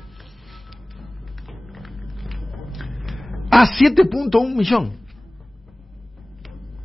a 7.1 millón.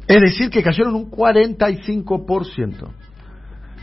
Es decir, que cayeron un 45%.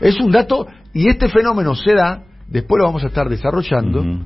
Es un dato, y este fenómeno se da, después lo vamos a estar desarrollando,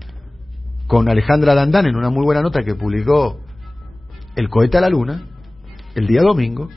con Alejandra Dandán en una muy buena nota que publicó El cohete a la luna, el día domingo.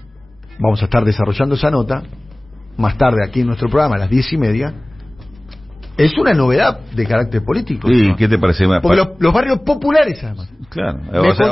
Vamos a estar desarrollando esa nota más tarde aquí en nuestro programa a las diez y media es una novedad de carácter político. ¿Y qué te parece? Porque los, barrios populares, además. Claro,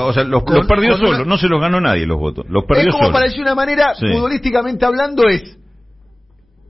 o sea, los, perdió solo, no se los ganó nadie los votos. Los perdió es como para decir una manera, futbolísticamente hablando, es.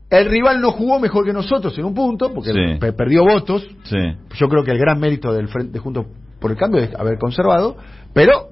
El rival no jugó mejor que nosotros en un punto, porque perdió votos. Sí. Yo creo que el gran mérito del Frente Juntos por el Cambio es haber conservado, pero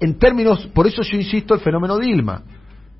en términos, por eso yo insisto, el fenómeno Dilma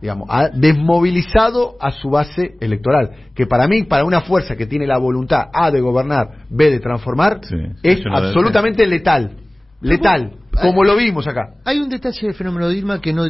digamos, ha desmovilizado a su base electoral, que para mí, para una fuerza que tiene la voluntad A de gobernar, B de transformar, es absolutamente letal, letal, como lo vimos acá. Hay un detalle del fenómeno Dilma que, no,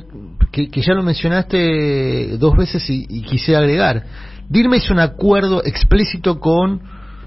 que, ya lo mencionaste dos veces y, y quise agregar. Dilma hizo un acuerdo explícito con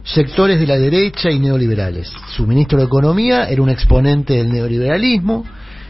sectores de la derecha y neoliberales. Su ministro de Economía era un exponente del neoliberalismo.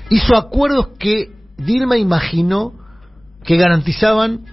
Hizo acuerdos que Dilma imaginó que garantizaban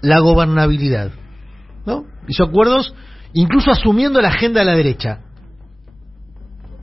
la gobernabilidad. ¿no? Hizo acuerdos incluso asumiendo la agenda de la derecha.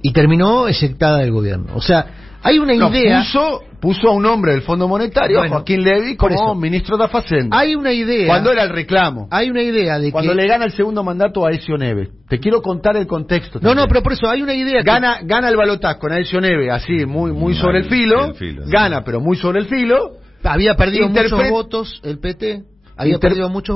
Y terminó eyectada del gobierno. O sea, hay una idea. Puso, puso a un hombre del Fondo Monetario, Joaquín Levy, como ministro de Facenda. Hay una idea. Cuando era el reclamo. Hay una idea de Cuando le gana el segundo mandato a Ezio Neves. Te quiero contar el contexto. No, no, pero por eso hay una idea. Gana, gana el balotaje con Ezio Neves, así, muy, muy sobre el filo. gana, pero muy sobre el filo había perdido muchos votos el PT. había perdido muchos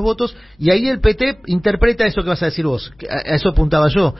votos, y ahí el PT interpreta eso que vas a decir vos, que a eso apuntaba yo,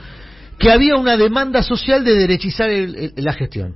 que había una demanda social de derechizar la gestión.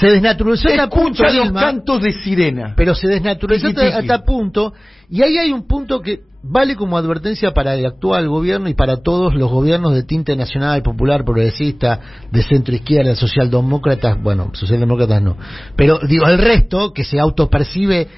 Se desnaturalizó hasta punto los cantos de sirena. Pero se desnaturalizó hasta, punto, y ahí hay un punto que vale como advertencia para el actual gobierno y para todos los gobiernos de tinte nacional, popular, progresista, de centro izquierda, socialdemócratas, bueno, socialdemócratas no, pero digo, el resto que se autopercibe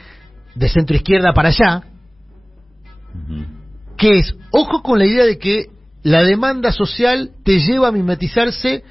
de centro izquierda para allá, que es, ojo con la idea de que la demanda social te lleva a mimetizarse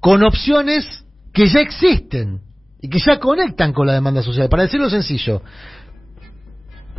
con opciones que ya existen y que ya conectan con la demanda social. Para decirlo sencillo,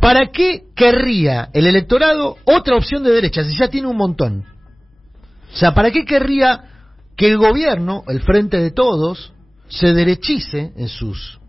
¿Para qué querría el electorado otra opción de derecha si ya tiene un montón? O sea, ¿para qué querría que el gobierno, el frente de todos, se derechice en sus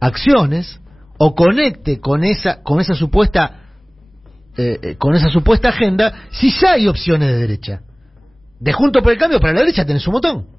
acciones o conecte con esa con esa supuesta eh, eh, con esa supuesta agenda si ya hay opciones de derecha? De Junto por el Cambio para la derecha tenés un montón.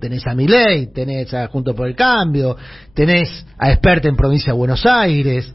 Tenés a Milei, tenés a Junto por el Cambio, tenés a Experta en Provincia de Buenos Aires,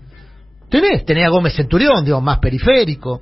Tenés, tenés a Gómez Centurión, digo, más periférico.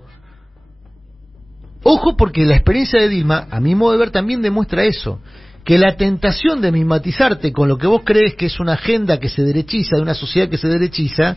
Ojo porque la experiencia de Dilma, a mi modo de ver, también demuestra eso. Que la tentación de mimatizarte con lo que vos crees que es una agenda que se derechiza, de una sociedad que se derechiza,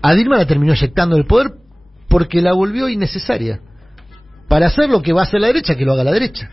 a Dilma la terminó eyectando del poder porque la volvió innecesaria. Para hacer lo que va a hacer la derecha, que lo haga la derecha.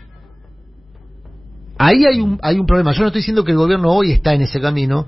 Ahí hay un, hay un problema. Yo no estoy diciendo que el gobierno hoy está en ese camino,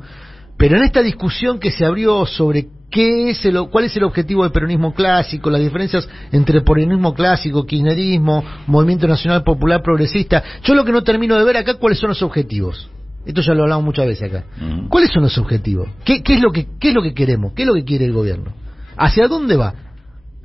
pero en esta discusión que se abrió sobre ¿Qué es el, ¿Cuál es el objetivo del peronismo clásico? Las diferencias entre peronismo clásico, kirchnerismo, movimiento nacional popular progresista. Yo lo que no termino de ver acá, ¿cuáles son los objetivos? Esto ya lo hablamos muchas veces acá. ¿Cuáles son los objetivos? ¿Qué, es lo que, ¿Qué es lo que queremos? ¿Qué es lo que quiere el gobierno? ¿Hacia dónde va?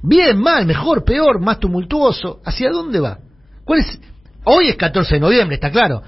Bien, mal, mejor, peor, más tumultuoso. ¿Hacia dónde va? ¿Cuál es? Hoy es 14 de noviembre, está claro.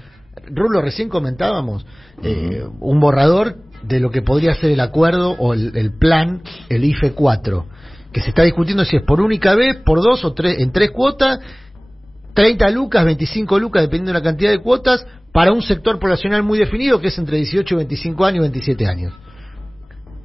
Rulo, recién comentábamos eh, un borrador de lo que podría ser el acuerdo o el, plan, el IFE 4, que se está discutiendo si es por única vez, por dos o tres, en tres cuotas, 30 lucas, 25 lucas, dependiendo de la cantidad de cuotas, para un sector poblacional muy definido que es entre 18 y 25 años y 27 años.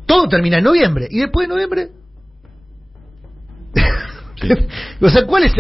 Todo termina en noviembre. ¿Y después de noviembre? o sea, ¿cuál es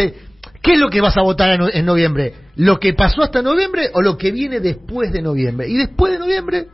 ¿Qué es lo que vas a votar en noviembre? ¿Lo que pasó hasta noviembre o lo que viene después de noviembre? Y después de noviembre,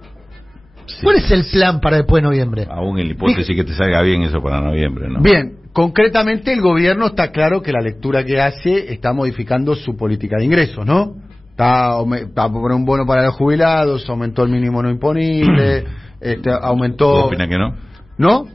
¿Cuál es el plan para después de noviembre? Aún en la hipótesis que te salga bien eso para noviembre, ¿no? Bien, concretamente el gobierno está claro que la lectura que hace está modificando su política de ingresos, ¿no? Está, está por un bono para los jubilados, aumentó el mínimo no imponible, este, aumentó... opina que no? ¿No?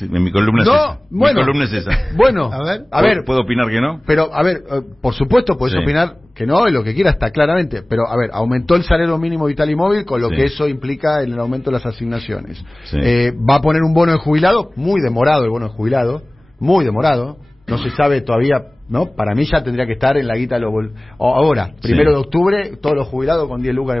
En mi columna no, es esa. Bueno, mi columna es esa. Bueno, a ver, a ver. ¿Puedo opinar que no? Pero, a ver, eh, por supuesto puedes opinar que no, y lo que quieras está claramente. Pero, a ver, aumentó el salario mínimo vital y móvil, con lo que eso implica en el aumento de las asignaciones. Eh, va a poner un bono de jubilado, muy demorado el bono de jubilado, muy demorado. No se sabe todavía, ¿no? Para mí ya tendría que estar en la guita de los Ahora, primero de octubre, todos los jubilados con 10 lucas de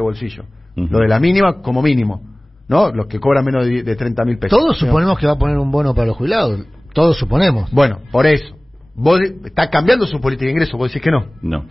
bolsillo. Lo de la mínima como mínimo. ¿No? Los que cobran menos de, de 30 mil pesos. Todos suponemos que va a poner un bono para los jubilados. Todos suponemos. Bueno, por eso. ¿Vos está cambiando su política de ingreso? ¿Vos decís que no? No.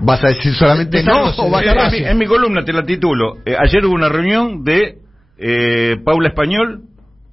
¿Vas a decir solamente no o vas a en, mi, columna te la titulo. Eh, ayer hubo una reunión de eh, Paula Español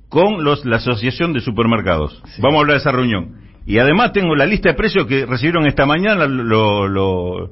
con los, la Asociación de Supermercados. Vamos a hablar de esa reunión. Y además tengo la lista de precios que recibieron esta mañana los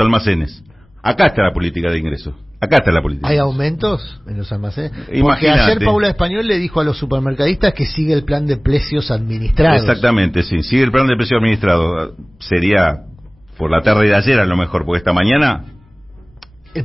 almacenes. Acá está la política de ingresos. Acá está la política. ¿Hay aumentos en los almacenes? Porque ayer Paula Español le dijo a los supermercadistas que sigue el plan de precios administrados. Exactamente, sí, sigue el plan de precios administrados. Sería por la tarde de ayer a lo mejor, porque esta mañana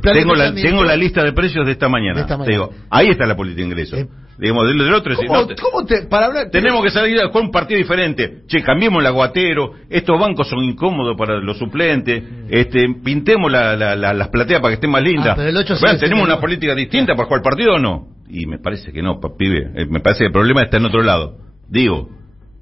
tengo, la, tengo la lista de precios de esta mañana. digo, ahí está la política de ingresos. Eh, digamos, del, otro. ¿Cómo, te, para hablar, tenemos que salir a jugar un partido diferente. Che, cambiemos el aguatero. Estos bancos son incómodos para los suplentes. Este, pintemos la, las plateas para que estén más lindas. Ah, ¿Tenemos una política distinta para jugar el partido o no? Y me parece que no, pibe. Eh, me parece que el problema está en otro lado. Digo,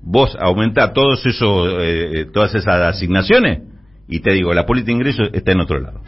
vos aumentás todos esos, eh, eh, todas esas asignaciones y te digo, la política de ingresos está en otro lado.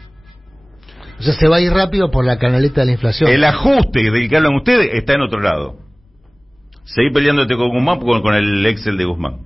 O sea, se va a ir rápido por la canaleta de la inflación. El ajuste del que hablan ustedes está en otro lado. Seguí peleándote con Guzmán con, con el Excel de Guzmán.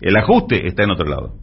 El ajuste está en otro lado.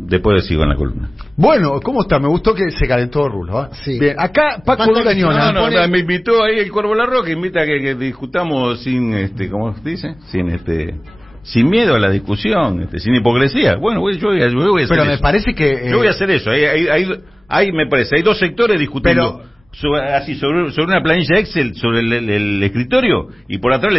Después sigo en la columna. Bueno, ¿cómo está? Me gustó que se calentó Rulo. ¿eh? Sí. Bien, acá Paco que Durañona. No, no, pone- me invitó ahí el Cuervo Larroca, invita a que, que discutamos sin, este, ¿cómo se dice? Sin, este, sin miedo a la discusión, este, sin hipocresía. Bueno, yo, voy a- yo voy a hacer Pero me eso. parece que... eh, Yo voy a hacer eso. Hay, hay, hay, hay, me parece, hay dos sectores discutiendo Pero- sobre, así sobre, sobre una planilla Excel, sobre el, el- el escritorio, y por atrás le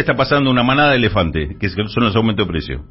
está pasando una manada de elefante, que son los aumentos de precio.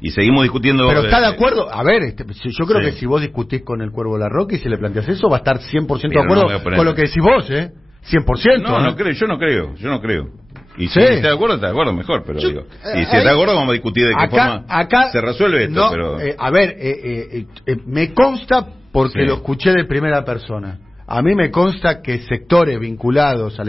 Y seguimos discutiendo. Pero está de acuerdo. A ver, este, yo creo Sí. que si vos discutís con el Cuervo Larroque y si le planteas eso, va a estar 100% de Pero no acuerdo con lo que decís vos, ¿eh? 100%. No, no ¿eh? creo, yo no creo, yo no creo. Y Sí. si está de acuerdo, está de acuerdo, mejor, pero Yo- digo. eh, Y si está de acuerdo, vamos a discutir de qué acá, forma acá se resuelve esto, no, pero... eh, a ver, eh, me consta porque Sí. lo escuché de primera persona. A mí me consta que sectores vinculados al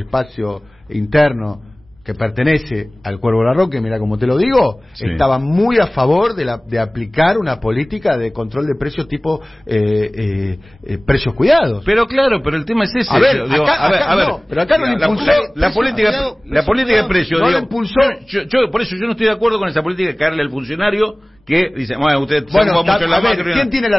espacio interno que pertenece al Cuervo Larroque, mira como te lo digo, Sí. estaban muy a favor de, la, de aplicar una política de control de precios tipo eh, eh, eh, precios cuidados. Pero claro, pero el tema es ese. A ver, digo, acá- a ver, acá a ver, no, pero acá no la, impulsó. la- la política, cuidado, la política de cuidado, precio. no digo, impulsó. Yo, yo- por eso yo no estoy de acuerdo con esa política de caerle al funcionario que dice, bueno, usted Bueno, mucho de la a ver, macro, ¿quién tiene la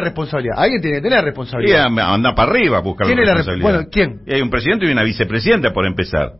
responsabilidad? Alguien tiene que tener la y responsabilidad. anda para arriba a buscar ¿Quién la es la responsabilidad. resp- bueno, ¿quién? Y hay un presidente y una vicepresidenta por empezar.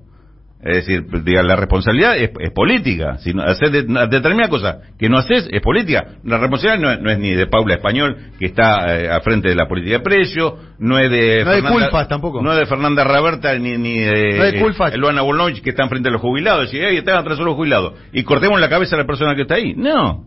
Es decir, diga, la responsabilidad es, es política. Si no, hacer de- determinada cosa que no haces es política. La responsabilidad no es, no es ni de Paula Español, que está eh, a frente de la política de precio, no es de. No de Culfas tampoco. No es de Fernanda Raberta ni, ni de. No es de Culfas. eh, Luana que están frente a los jubilados. Y, hey, están atrás de los jubilados. Y cortemos la cabeza a la persona que está ahí. No.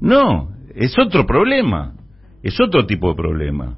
No. Es otro problema. Es otro tipo de problema.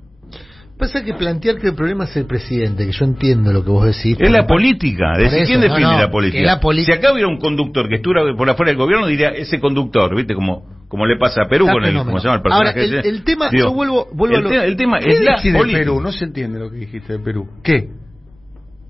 Pasa que plantear que el problema es el presidente, que yo entiendo lo que vos decís. Es la política. Decir, eso, ¿Quién no, define no, la política? la si acá hubiera un conductor que estuviera por afuera del gobierno, diría ese conductor, ¿viste? Como, como le pasa a Perú Está con el, fenómeno. ¿cómo se llama el Ahora, personaje? el- ese? el tema- yo vuelvo- vuelvo a el, lo- tema, el tema ¿Qué es la de política. Perú? No se entiende lo que dijiste de Perú. ¿Qué?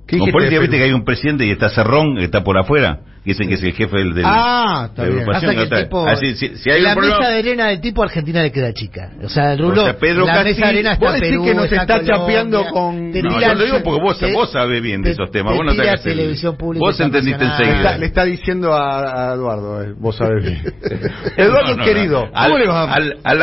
¿Qué Con dijiste política, de viste que hay un presidente y está Cerrón, que está por afuera, dicen que es el jefe del... del Ah, está de la bien. Pasa que el tipo, Ah, sí, sí, si hay la problema- mesa de arena del tipo Argentina le queda chica. O sea, el rulo, O sea, Pedro la Castillo- mesa de arena está vos decís Perú, que nos está Colombia, chapeando con- No, yo lo digo porque vos, te- vos sabés bien de te- esos temas. te Vos no televisión pública Vos entendiste enseguida. está, le está diciendo a, a Eduardo, eh, vos sabés bien. Eduardo, No, no, querido, no. ¿cómo al, le vas a- al, al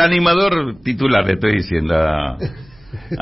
animador titular le estoy diciendo. a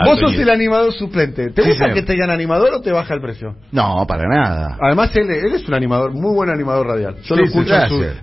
Vos sos el animador suplente. ¿Te gusta que te digan animador o te baja el precio? No, para nada. Además, él, él es un animador, muy buen animador radial. Yo lo Sí, sí, escucho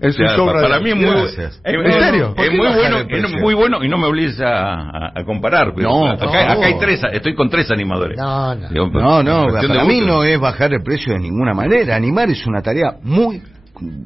en su, en show pa- radial. para mí es muy, Gracias. es- ¿En es- serio? ¿Por Es qué muy bajar bueno, es muy bueno y no me obligues a, a- comparar. pero No, acá, acá hay tres, estoy con tres animadores. No, no. Digo, No, no, de para mí no es bajar el precio de ninguna manera. Animar es una tarea muy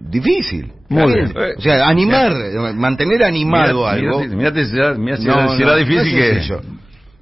difícil. Muy Bien. O sea, animar, mantener animado Mirá- algo. mirá- si era, mirá si No, era- si no, era no difícil es que...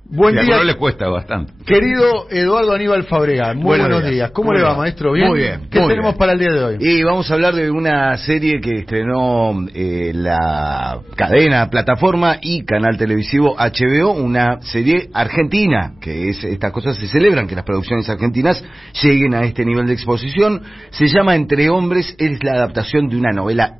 Buen día, le cuesta bastante. querido Eduardo Aníbal Fabregal. Muy Buenos buenos días. días. ¿Cómo ¿Cómo le va, va? maestro? ¿Bien? Muy bien, ¿Qué muy tenemos bien. para el día de hoy? Y vamos a hablar de una serie que estrenó eh, la cadena, plataforma y canal televisivo HBO, una serie argentina, que es estas cosas se celebran, que las producciones argentinas lleguen a este nivel de exposición. Se llama Entre Hombres, es la adaptación de una novela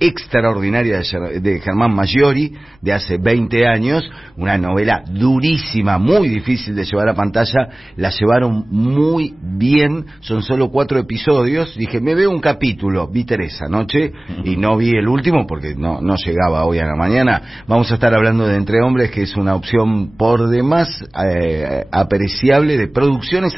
extraordinaria de Germán Maggiori de hace 20 años, una novela durísima, muy difícil de llevar a pantalla, la llevaron muy bien, son solo cuatro episodios, dije, me veo un capítulo, vi Teresa anoche y no vi el último porque no, no llegaba hoy a la mañana. Vamos a estar hablando de Entre Hombres, que es una opción por demás eh, apreciable de producciones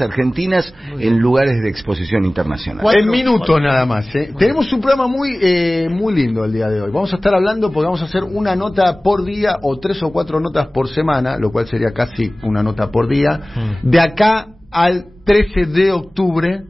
argentinas en lugares de exposición internacional. En minutos nada más. ¿eh? Tenemos un programa muy eh, muy lindo el día de hoy. Vamos a estar hablando porque vamos a hacer una nota por día o tres o cuatro notas por semana, lo cual sería casi una nota por día, de acá al 13 de octubre,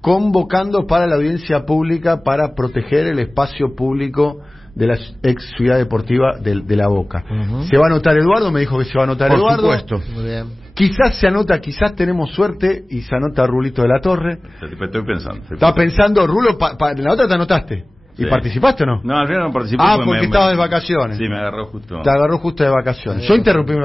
convocando para la audiencia pública para proteger el espacio público de la ex ciudad deportiva de, de La Boca. Se va a anotar Eduardo, me dijo que se va a anotar Por Eduardo. supuesto. Muy bien. Quizás se anota, quizás tenemos suerte y se anota Rulito de la Torre. Estoy pensando. estoy Estaba pensando, Rulo, pa- pa- en la otra te anotaste. ¿Y Sí. participaste o no? No, al final no participé. Ah, me- porque me- estabas de vacaciones. Sí, me agarró justo. Te agarró justo de vacaciones. Yo interrumpí mis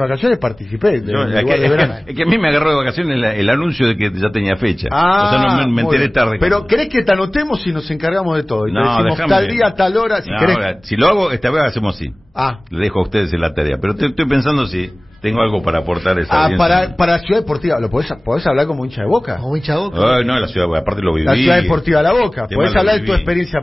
vacaciones, participé. de- es, que, de verano. es que a mí me agarró de vacaciones el, anuncio de que ya tenía fecha. Ah, o sea, no, me, enteré tarde. Pero ¿querés que te anotemos y nos encargamos de todo? Y te No, decimos déjame- tal día, tal hora, si No, querés. ahora, si lo hago, esta vez hacemos así. Ah, Le dejo a ustedes en la tarea. Pero estoy, estoy pensando si tengo algo para aportar a esa ah, audiencia. para, para Ciudad Deportiva, ¿lo podés, podés hablar como hincha de boca? Como hincha boca. Ay, no, la ciudad, aparte lo viví. La Ciudad Deportiva de La Boca. Podés lo hablar de tu viví. experiencia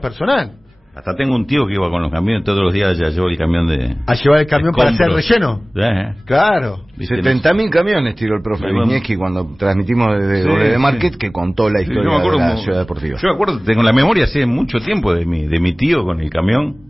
personal. Hasta tengo un tío que iba con los camiones todos los días, ya llevó el camión de... A llevar el camión para hacer escombros. relleno. Eh, Claro. ¿viste? 70.000 camiones tiró el profe Bueno. Viñeski cuando transmitimos desde Sí, de sí. Market que contó la Sí, historia yo me acuerdo de la como- ciudad deportiva. Yo me acuerdo, tengo la memoria hace mucho tiempo de mi, de mi tío con el camión.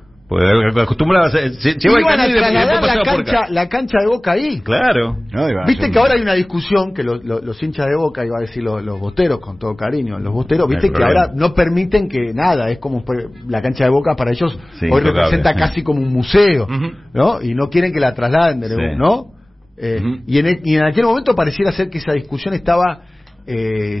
Porque acostumbraba a... Se, se- llevaba el Iban a trasladar la cancha, la cancha de Boca ahí. Claro. No, iba a Viste que un- ahora hay una discusión que los, los- los hinchas de Boca, iba a decir los, los bosteros, con todo cariño, los No hay viste que problema. ahora no permiten que nada, es como pues, la cancha de Boca para ellos Sí, hoy representa casi como un museo. ¿no? Y no quieren que la trasladen, de Sí. ¿no? Eh, y, en el- y en aquel momento pareciera ser que esa discusión estaba eh,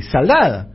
saldada.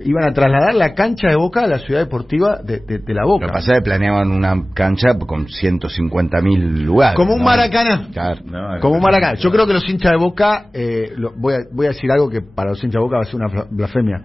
Iban a trasladar la cancha de Boca a la ciudad deportiva de, de- de la Lo Boca. que pasa es que planeaban una cancha con 150.000 lugares. Como un ¿no? Maracaná. Claro. No, Como un Maracaná. Yo creo que los hinchas de Boca, eh, lo- voy, a, voy a decir algo que para los hinchas de Boca va a ser una bla- blasfemia.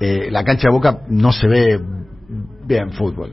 Eh, la cancha de Boca no se ve bien fútbol.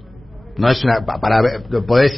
No es una pa- para podés,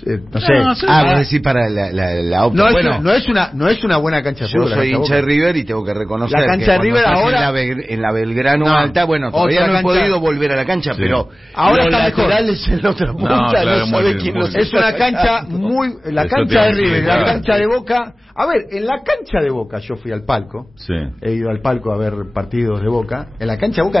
eh, no sé. No, sí. Ah, para- vos decís para la, la, la opta. no, es bueno, una, no es una no es una buena cancha yo soy cancha hincha de. River y tengo que reconocer La cancha que de River ahora- en la, Bel- en la Belgrano No, Alta, bueno, todavía no he cancha- podido volver a la cancha, Sí. pero Ahora está mejor. en la otra punta no, claro, muy sabe bien, quién muy los bien. Es una cancha muy la cancha de River, la cancha de Boca. A ver, en la cancha de Boca yo fui al palco. Sí. He ido al palco a ver partidos de Boca. En la cancha de Boca,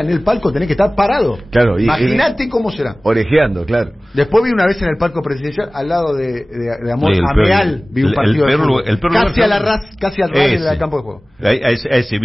en el palco, tenés que estar parado. Claro, Imagínate cómo será. Orejeando, claro. Después vi una vez en el palco presidencial, al lado de, de, de Amor Sí, Ameal, vi un partido el el casi a la ras, casi al ras Ese. del campo de juego. Ahí, ahí- ese,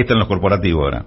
están los corporativos ahora.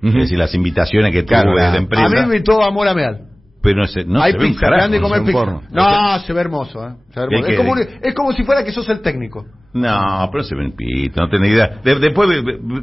Ujú. Es decir, las invitaciones que Claro, tuvo la- de a empresa. mí me invitó Amor Ameal. Pero no se, no Hay se ve un pizza, carajo, grande no comer se- pizza. porno. No, se ve hermoso, ¿eh? Se ve ¿Qué hermoso. Es, como, un- es como si fuera que sos el técnico. No, pero se ve un pito, no tenés idea. De- después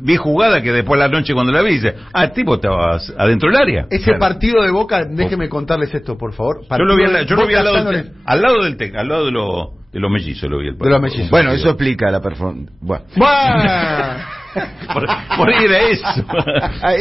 vi, jugada que después a la noche cuando la vi, dice, ah, el tipo estaba adentro del área. Ese Claro. partido de Boca, déjeme contarles esto, por favor. Yo lo vi, al, Partido de yo lo vi al Boca lado, del, al lado del tec- al lado de, lo- de los mellizos lo vi el De los partido. mellizos. Bueno, eso explica la performance. Bueno. Por, por ahí era eso.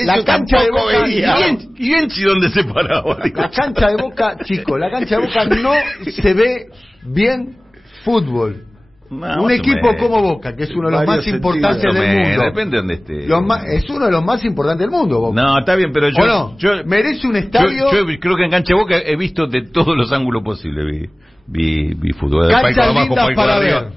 La cancha de Boca veía. ¿Y en- ¿Y Enchi dónde se paraba? Digo, La cancha de Boca, chico, la cancha de Boca no se ve bien fútbol. no, un equipo como Boca, que es uno de los más importantes del mundo. Depende de dónde esté. Los más- es uno de los más importantes del mundo, Boca. No, está bien, pero yo, ¿O no? yo, Merece un estadio. yo creo que en Cancha Boca he visto de todos los ángulos posibles. Vi, vi, vi fútbol. De Canchas palco abajo, palco para arriba, ver.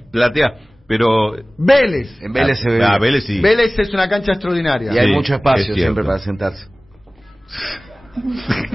platea. Pero. Vélez. En Vélez se ve. Ah. Vélez sí. Vélez es una cancha extraordinaria. Y hay Sí, mucho es espacio cierto. siempre para sentarse.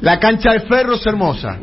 La cancha de Ferro es hermosa.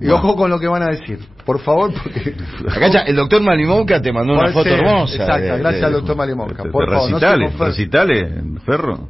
Y Bueno. ojo con lo que van a decir. Por favor, porque. La cancha, el doctor Malimovka te mandó una foto ser- hermosa. Exacto, de- gracias de- al doctor Malimovka. de- Por de favor, no se recitales, recitales en Ferro.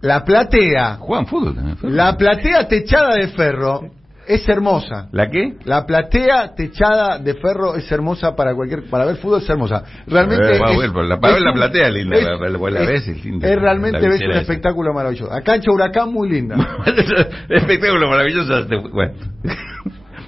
La platea, Juegan fútbol también. Ferro. la platea techada de Ferro es hermosa. ¿La qué? La platea techada de ferro es hermosa para cualquier para ver fútbol es hermosa. Realmente Eh, es, bueno, la- para ver es la un- platea es linda, la- la- la es- ves, es linda. es realmente ves un espectáculo maravilloso. La cancha Huracán muy linda. espectáculo maravilloso. Bueno.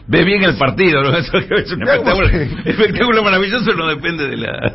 Ve bien el partido, ¿no? Eso es un espectáculo, espectáculo maravilloso no depende de la...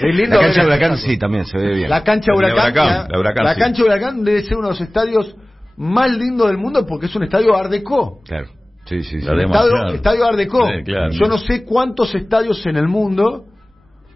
Es lindo La cancha Huracán sí, también se ve bien. La cancha La Huracán, Huracán, la, Huracán, la sí. cancha Huracán debe ser uno de los estadios más lindos del mundo porque es un estadio Art Deco. Claro. Sí, sí, sí. Estadio, estadio Art Deco. Sí, claro. Yo no sé cuántos estadios en el mundo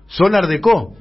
son Art Deco.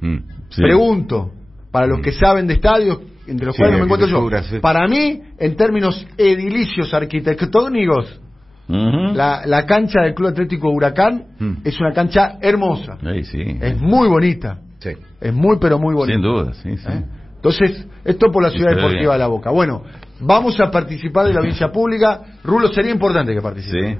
Mm. Sí. Pregunto, para los que saben de estadios, entre los Sí, cuales no me encuentro yo, para mí, en términos edilicios arquitectónicos, la, la cancha del Club Atlético Huracán Mm. es una cancha hermosa, es muy bonita, Sí. es muy pero muy bonita. Sin duda, sí, sí. ¿Eh? Entonces, esto por la ciudad deportiva de La Boca. Bueno, vamos a participar de la audiencia pública. Rulo, sería importante que participe. Sí,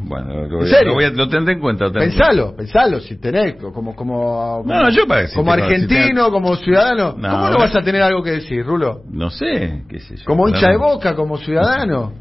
bueno, lo, ¿En serio? lo voy a- lo tendré en cuenta. tendré. Pensalo, pensalo, si tenés, como, como, No, yo para como si argentino, como ciudadano, No, ¿cómo no vas a tener algo que decir, Rulo? No sé, qué sé yo. Como hincha de boca, como ciudadano.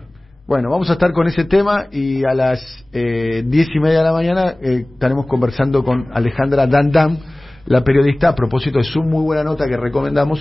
Bueno, vamos a estar con ese tema y a las eh, diez y media de la mañana eh, estaremos conversando con Alejandra Dandam, la periodista, a propósito de su muy buena nota que recomendamos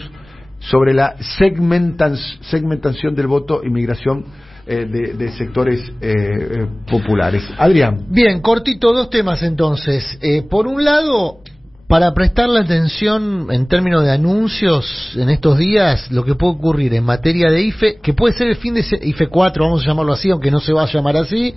sobre la segmentación del voto y migración eh, de, sectores eh, eh, populares. Adrián. Bien, cortito, dos temas entonces. Eh, por un lado, para prestarle atención en términos de anuncios en estos días, lo que puede ocurrir en materia de IFE, que puede ser el fin de IFE 4, vamos a llamarlo así, aunque no se va a llamar así,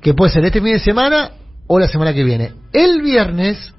que puede ser este fin de semana o la semana que viene. El viernes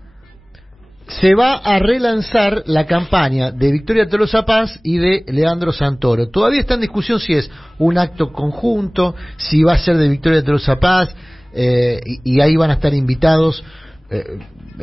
se va a relanzar la campaña de Victoria Tolosa Paz y de Leandro Santoro. Todavía está en discusión si es un acto conjunto, si va a ser de Victoria Tolosa Paz, eh, y, ahí van a estar invitados eh,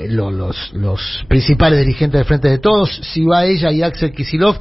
los, los, principales dirigentes del Frente de Todos, si va ella y Axel Kisilov,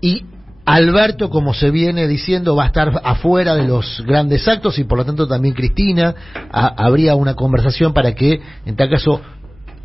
y Alberto, como se viene diciendo, va a estar afuera de los grandes actos y por lo tanto también Cristina. habría una conversación para que, en tal caso,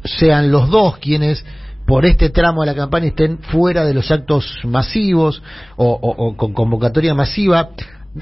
sean los dos quienes por este tramo de la campaña estén fuera de los actos masivos o, con convocatoria masiva.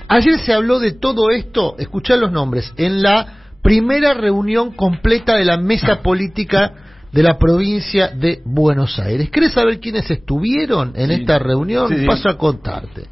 Ayer se habló de todo esto, escuchar los nombres, en la primera reunión completa de la mesa política de la provincia de Buenos Aires. ¿Querés saber quiénes estuvieron en esta reunión? Paso a contarte.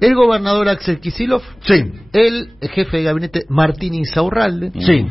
El gobernador Axel Kisilov. Sí. El jefe de gabinete Martín Insaurralde. Sí.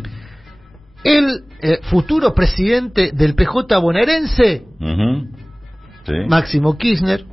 El eh, futuro presidente del PJ bonaerense. Máximo Kirchner.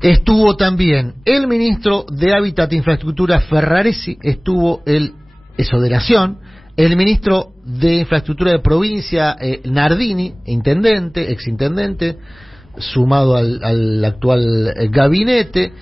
Estuvo también el ministro de Hábitat e Infraestructura Ferraresi, estuvo el Exoderación, el ministro de Infraestructura de provincia eh, Nardini, intendente, exintendente, sumado al, actual eh, gabinete.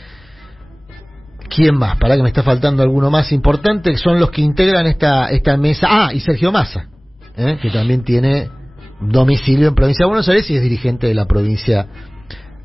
¿Quién más? Para que me está faltando alguno más importante, son los que integran esta, esta mesa. Ah, y Sergio Massa, eh, que también tiene domicilio en provincia de Buenos Aires y es dirigente de la provincia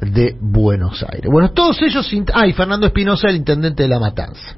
de Buenos Aires. Bueno, todos ellos, ah, y Fernando Espinosa, el intendente de La Matanza.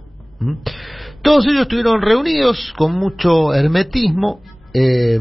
Todos ellos estuvieron reunidos con mucho hermetismo eh,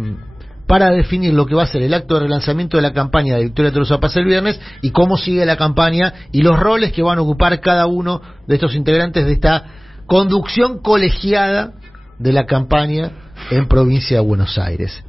para definir lo que va a ser el acto de relanzamiento de la campaña de Victoria Tolosa Paz el viernes y cómo sigue la campaña y los roles que van a ocupar cada uno de estos integrantes de esta conducción colegiada de la campaña en provincia de Buenos Aires.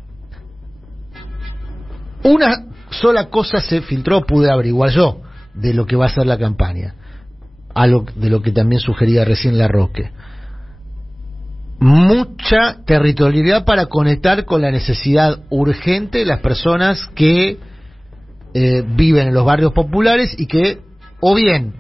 Una sola cosa se filtró, pude averiguar yo, de lo que va a ser la campaña, a de lo que también sugería recién La Roque. Mucha territorialidad para conectar con la necesidad urgente de las personas que eh, viven en los barrios populares y que, o bien,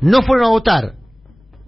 no fueron a votar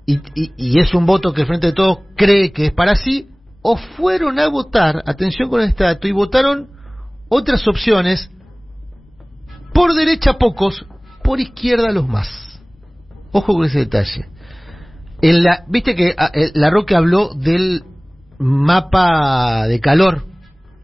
y, y es un voto que el Frente de Todos cree que es para sí, o fueron a votar, atención con este dato, y votaron otras opciones, por derecha pocos, por izquierda los más. Ojo con ese detalle. En la, Viste que ah, la Roque habló del mapa de calor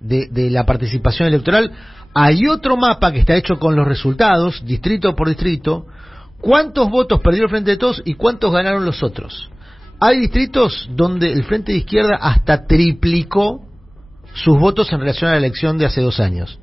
de, de la participación electoral. Hay otro mapa que está hecho con los resultados, distrito por distrito, cuántos votos perdió el Frente de Todos y cuántos ganaron los otros. Hay distritos donde el Frente de Izquierda hasta triplicó sus votos en relación a la elección de hace dos años.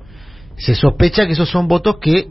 Se sospecha que esos son votos que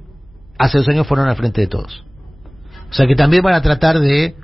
hace dos años fueron al frente de todos. O sea que también van a tratar de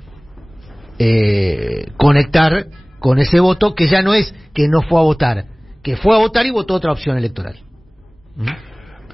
eh, conectar con ese voto que ya no es que no fue a votar, que fue a votar y votó otra opción electoral. ¿Mm?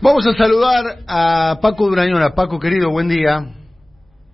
Vamos a saludar a Paco Durañona. Paco, querido, buen día.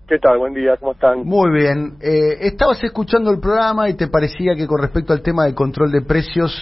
¿Qué tal? Buen día, ¿cómo están? Muy bien. Eh, estabas escuchando el programa y te parecía que con respecto al tema de control de precios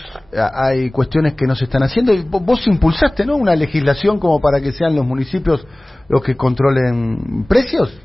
hay cuestiones que no se están haciendo. Y vos impulsaste, ¿no? Una legislación como para que sean los municipios los que controlen precios.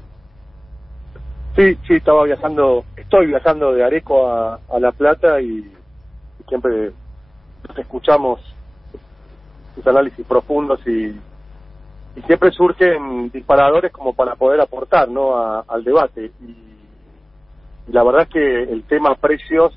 Sí, sí, estaba viajando, estoy viajando de Areco a, La Plata y, siempre escuchamos sus análisis profundos y y siempre surgen disparadores como para poder aportar ¿no? al debate. Y, la verdad es que el tema precios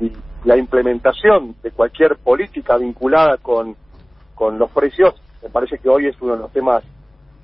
y, la implementación de cualquier política vinculada con, con los precios, me parece que hoy es uno de los temas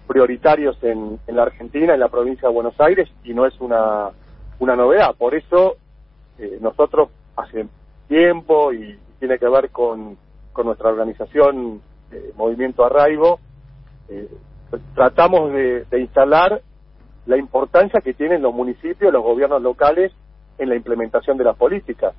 prioritarios en, en la Argentina, en la provincia de Buenos Aires, y no es una, una novedad. Por eso eh, nosotros hace tiempo, y tiene que ver con, con nuestra organización movimiento Arraigo, eh, tratamos de, instalar la importancia que tienen los municipios, los gobiernos locales en la implementación de las políticas.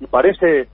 Y parece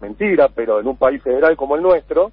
mentira, pero en un país federal como el nuestro,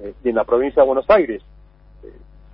eh, y en la provincia de Buenos Aires,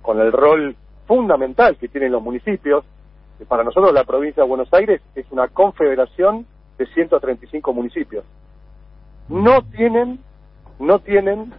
con el rol fundamental que tienen los municipios, para nosotros la provincia de Buenos Aires es una confederación de 135 municipios. No tienen, no tienen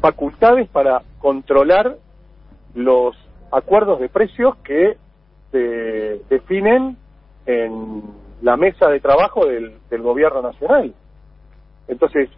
facultades para controlar los acuerdos de precios que se definen en la mesa de trabajo del, gobierno nacional. Entonces,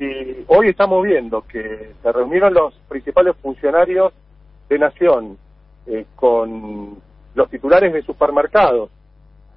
Y hoy estamos viendo que se reunieron los principales funcionarios de Nación eh, con los titulares de supermercados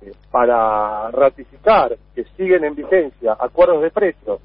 eh, para ratificar que siguen en vigencia acuerdos de precios.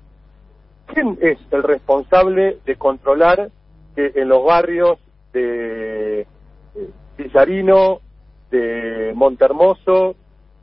¿Quién es el responsable de controlar que en los barrios de Villarino, de Montermoso,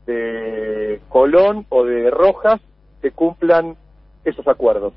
de Colón o de Rojas se cumplan esos acuerdos?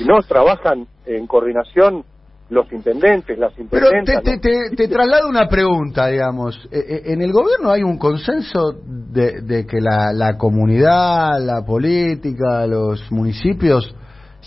Si no trabajan en coordinación los intendentes, las Pero intendentas... te, te, te, te traslado una pregunta, digamos. Eh, eh, ¿En el gobierno hay un consenso de, de que la, la comunidad, la política, los municipios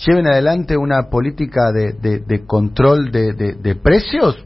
lleven adelante una política de, de, de control de, precios?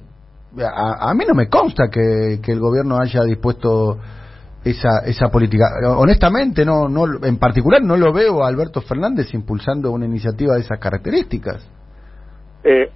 A, a mí no me consta que, que el gobierno haya dispuesto esa, esa política. Honestamente, no, no, en particular no lo veo a Alberto Fernández impulsando una iniciativa de esas características. Eh,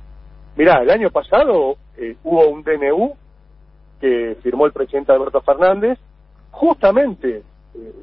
mirá, el año pasado eh, hubo un DNU que firmó el presidente Alberto Fernández, justamente eh,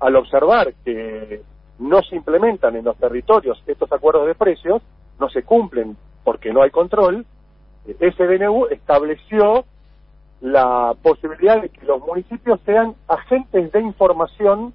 al observar que no se implementan en los territorios estos acuerdos de precios, no se cumplen porque no hay control, eh, ese DNU estableció la posibilidad de que los municipios sean agentes de información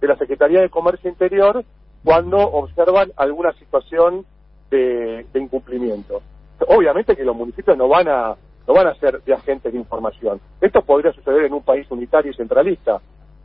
de la Secretaría de Comercio Interior cuando observan alguna situación de, incumplimiento. Obviamente que los municipios no van a no van a ser de agentes de información. Esto podría suceder en un país unitario y centralista,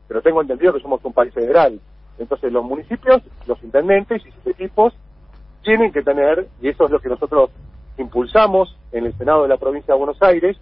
pero tengo entendido que somos un país federal. Entonces los municipios, los intendentes y sus equipos tienen que tener, y eso es lo que nosotros impulsamos en el Senado de la provincia de Buenos Aires,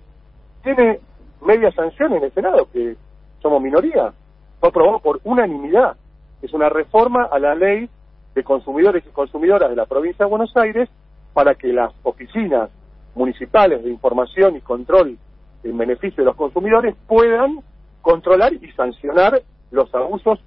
tiene media sanción en el Senado, que somos minoría. Fue aprobado por unanimidad. Es una reforma a la ley de consumidores y consumidoras de la provincia de Buenos Aires para que las oficinas municipales de información y control en beneficio de los consumidores puedan controlar y sancionar los abusos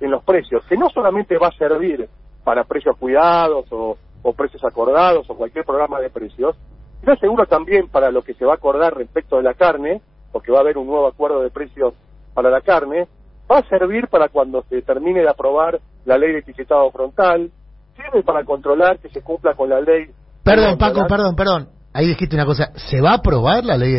en los precios, que no solamente va a servir para precios cuidados o, o precios acordados o cualquier programa de precios, sino seguro también para lo que se va a acordar respecto de la carne, porque va a haber un nuevo acuerdo de precios para la carne, va a servir para cuando se termine de aprobar la ley de etiquetado frontal, sirve para controlar que se cumpla con la ley. Perdón, Paco, perdón, perdón. Ahí dijiste una cosa. ¿Se va a aprobar la ley de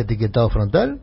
etiquetado frontal?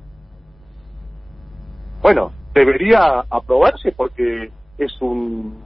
Bueno, debería aprobarse porque es un,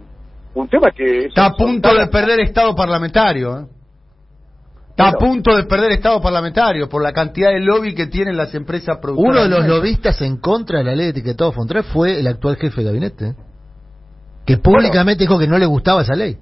un tema que... Es Está a punto de perder estado parlamentario. ¿eh? Está a punto de perder estado parlamentario por la cantidad de lobby que tienen las empresas productoras. Uno de los lobistas en contra de la ley de etiquetado frontal fue el actual jefe de gabinete, que públicamente dijo que no le gustaba esa ley.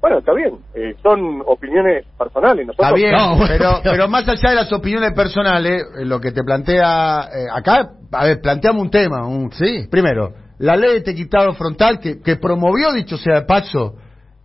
Bueno, está bien, eh, son opiniones personales. Nosotros... Está bien, no, pero, pero más allá de las opiniones personales, eh, lo que te plantea eh, acá, a ver, planteamos un tema. Un, sí. Primero, la ley de etiquetado frontal que, que promovió, dicho sea de paso,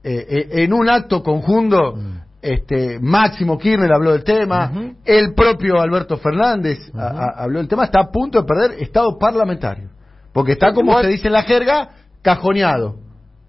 eh, en un acto conjunto, mm. Este Máximo Kirchner habló del tema, uh -huh. el propio Alberto Fernández uh -huh. a, a, habló del tema, está a punto de perder estado parlamentario. Porque está, como Igual, se dice en la jerga, cajoneado.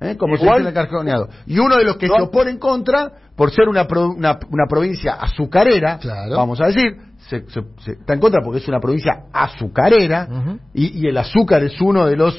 ¿Eh? como Igual, se dice en el carjoneado. Y uno de los que Igual. se opone en contra, por ser una, pro, una, una provincia azucarera, claro. vamos a decir, se, se, se, está en contra porque es una provincia azucarera, uh -huh. y, y, el azúcar es uno de los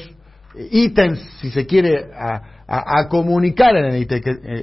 ítems, si se quiere, a, a, a comunicar en el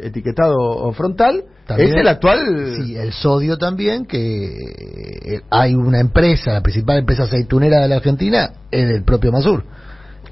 etiquetado frontal, también, es el actual... Sí, el sodio también, que hay una empresa, la principal empresa aceitunera de la Argentina, es del propio Masur.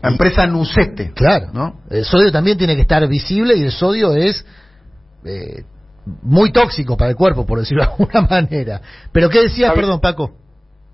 La empresa Nucete. Claro, ¿no? El sodio también tiene que estar visible y el sodio es eh, muy tóxico para el cuerpo, por decirlo de alguna manera. Pero ¿qué decías, perdón, Paco?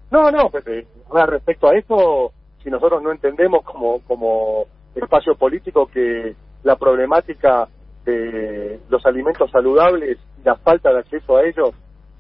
No, no, pues, eh, respecto a esto, si nosotros no entendemos como, como espacio político que la problemática de los alimentos saludables y la falta de acceso a ellos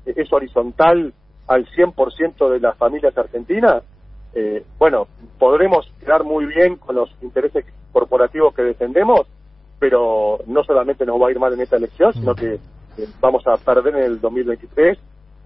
es horizontal al 100% de las familias argentinas, eh, bueno, podremos quedar muy bien con los intereses corporativos que defendemos, pero no solamente nos va a ir mal en esta elección, sino que eh, vamos a perder en el 2023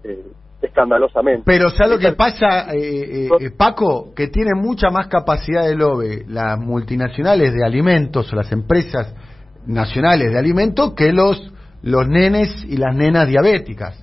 eh, escandalosamente. Pero ¿sabes lo que pasa, eh, eh, Paco? Que tiene mucha más capacidad de lobby las multinacionales de alimentos o las empresas nacionales de alimentos que los, los nenes y las nenas diabéticas.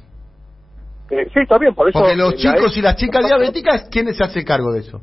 Eh, sí, está bien, por eso... Porque los chicos y las chicas diabéticas, ¿quién se hace cargo de eso?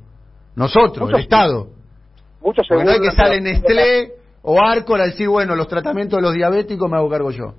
Nosotros, muchos, el Estado. Muchos Porque no hay que sale Nestlé o Arcor a decir, bueno, los tratamientos de los diabéticos me hago cargo yo?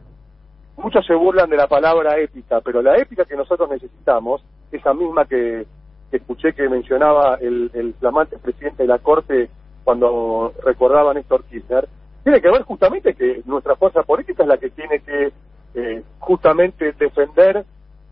Muchos se burlan de la palabra épica, pero la épica que nosotros necesitamos, esa misma que, escuché que mencionaba el, el flamante presidente de la Corte cuando recordaba a Néstor Kirchner, tiene que ver justamente que nuestra fuerza política es la que tiene que eh, justamente defender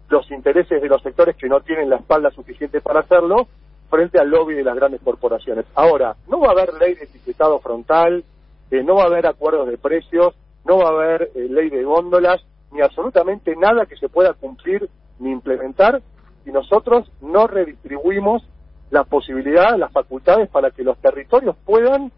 los intereses de los sectores que no tienen la espalda suficiente para hacerlo frente al lobby de las grandes corporaciones. Ahora, no va a haber ley de etiquetado frontal, eh, no va a haber acuerdos de precios, no va a haber eh, ley de góndolas, ni absolutamente nada que se pueda cumplir ni implementar si nosotros no redistribuimos la posibilidad, las facultades para que los territorios puedan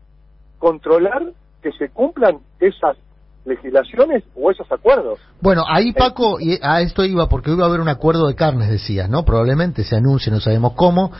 controlar que se cumplan esas legislaciones o esos acuerdos. Bueno, ahí eh, Paco, y a esto iba porque iba a haber un acuerdo de carnes, decías, ¿no? Probablemente se anuncie, no sabemos cómo.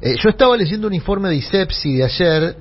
Eh, yo estaba leyendo un informe de ISEPSI de ayer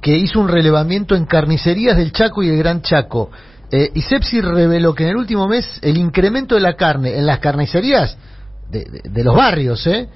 que hizo un relevamiento en carnicerías del Chaco y el Gran Chaco. Eh, ISEPSI reveló que en el último mes el incremento de la carne en las carnicerías de, de los barrios, ¿eh?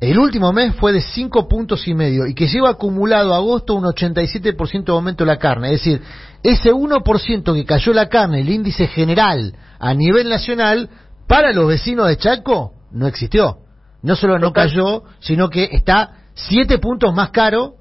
el último mes fue de 5 puntos y medio y que lleva acumulado agosto un 87% de aumento de la carne. Es decir, ese 1% que cayó la carne, el índice general a nivel nacional, para los vecinos de Chaco no existió. No solo no cayó, sino que está 7 puntos más caro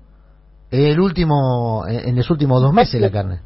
el último, en los últimos dos meses la carne.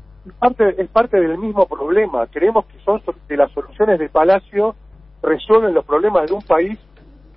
Es parte del mismo problema. Creemos que son que las soluciones de Palacio resuelven los problemas de un país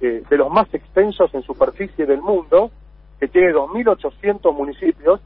de los más extensos en superficie del mundo, que tiene 2.800 municipios,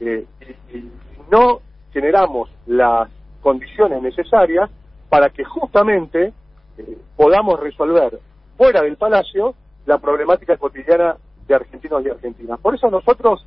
eh, y, no generamos las condiciones necesarias para que justamente eh, podamos resolver fuera del Palacio la problemática cotidiana de argentinos y argentinas. Por eso nosotros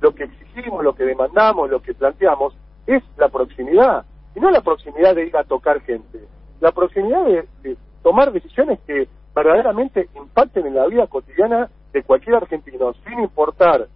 lo que exigimos, lo que demandamos, lo que planteamos es la proximidad, y no la proximidad de ir a tocar gente, la proximidad de tomar decisiones que verdaderamente impacten en la vida cotidiana de cualquier argentino, sin importar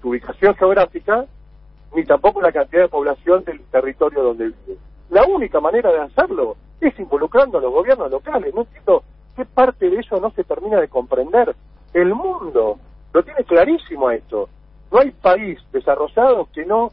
su ubicación geográfica, ni tampoco la cantidad de población del territorio donde vive. La única manera de hacerlo es involucrando a los gobiernos locales. No entiendo qué parte de eso no se termina de comprender. El mundo lo tiene clarísimo esto. No hay país desarrollado que no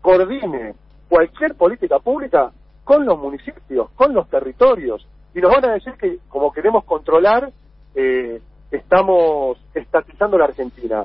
coordine cualquier política pública con los municipios, con los territorios, y nos van a decir que como queremos controlar, eh, estamos estatizando la Argentina.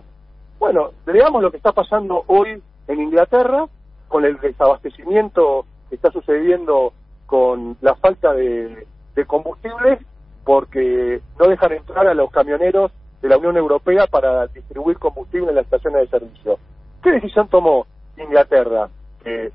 Bueno, veamos lo que está pasando hoy en Inglaterra con el desabastecimiento que está sucediendo con la falta de, de combustibles porque no dejan entrar a los camioneros de la Unión Europea para distribuir combustible en las estaciones de servicio. ¿Qué decisión tomó Inglaterra? Que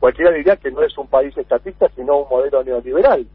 cualquiera diría que no es un país estatista, sino un modelo neoliberal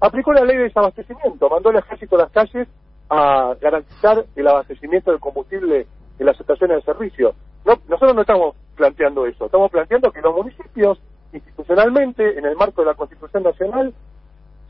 aplicó la ley de desabastecimiento, mandó al ejército a las calles a garantizar el abastecimiento del combustible en las estaciones de servicio. No, nosotros no estamos planteando eso, estamos planteando que los municipios, institucionalmente, en el marco de la Constitución Nacional,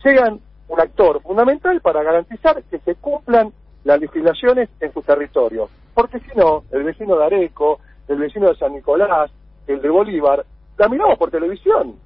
sean un actor fundamental para garantizar que se cumplan las legislaciones en su territorio. Porque si no, el vecino de Areco, el vecino de San Nicolás, el de Bolívar, la miramos por televisión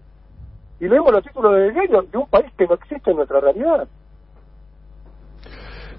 y leemos los títulos de diario de un país que no existe en nuestra realidad.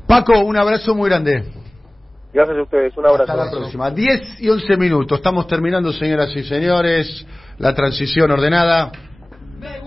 Paco, un abrazo muy grande. Gracias a ustedes, un abrazo. Hasta la próxima. 10 y 11 minutos. Estamos terminando, señoras y señores, la transición ordenada.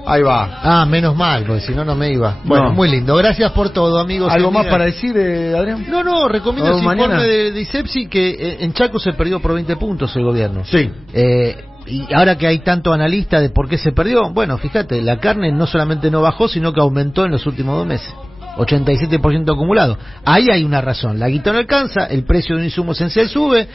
Ahí va. Ah, menos mal, porque si no, no me iba. Bueno, muy lindo. Gracias por todo, amigos. ¿Algo más para decir, eh, Adrián? No, no, recomiendo el informe de, de ISEPSI que eh, en Chaco se perdió por 20 puntos el gobierno. Sí. Eh, y ahora que hay tanto analista de por qué se perdió, bueno, fíjate, la carne no solamente no bajó, sino que aumentó en los últimos dos meses. 87% acumulado. Ahí hay una razón. La guita no alcanza, el precio de un insumo esencial sube.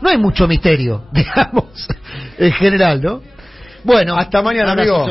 No hay mucho misterio, digamos, en general, ¿no? Bueno, hasta mañana, amigo.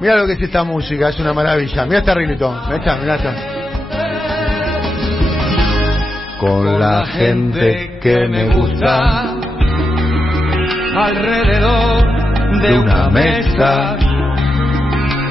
Mira lo que es esta música, es una maravilla. Mira esta Rilito, mira esta, mira esta. Con la gente que me gusta alrededor de una mesa.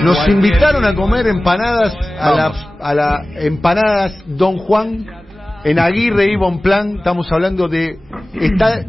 Nos invitaron a comer empanadas a la, a la empanadas Don Juan en Aguirre y Bonplan. Estamos hablando de está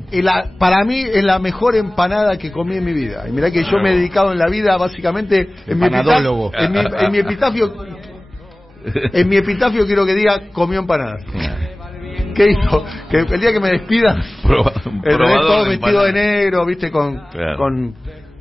para mí es la mejor empanada que comí en mi vida. Y mirá que yo me he dedicado en la vida básicamente en mi, epitafio, en, mi, en mi epitafio en mi epitafio quiero que diga comió empanadas. ¿Qué hizo? Que el día que me despida, el todo de vestido de negro, viste, con, Claro. con,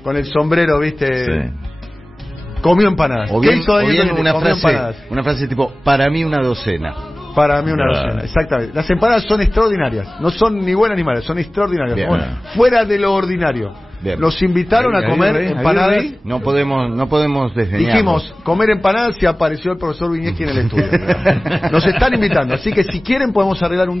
con el sombrero, viste, Sí. comió empanadas. O ¿Qué bien, hizo o bien una frase, empanadas. una frase tipo, para mí una docena. Para mí una Claro. docena, exactamente. Las empanadas son extraordinarias, no son ni buenas ni malas, son extraordinarias. Bien. Bueno, fuera de lo ordinario. Bien. Nos invitaron a comer ahí, ahí, empanadas. ahí. No podemos, no podemos desdeñarlo. Dijimos, comer empanadas y apareció el profesor Viñeski en el estudio. Nos están invitando, así que si quieren podemos arreglar un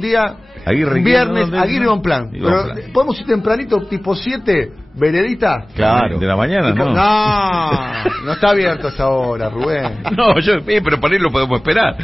día, Aguirre, viernes, ¿dónde? Aguirre Bon Plan. Y Bon Pero Plan. podemos ir tempranito, tipo 7, veredita. Claro. De la mañana, ¿no? no, no está abierto a esa hora, Rubén. No, yo, eh, pero para ahí lo podemos esperar.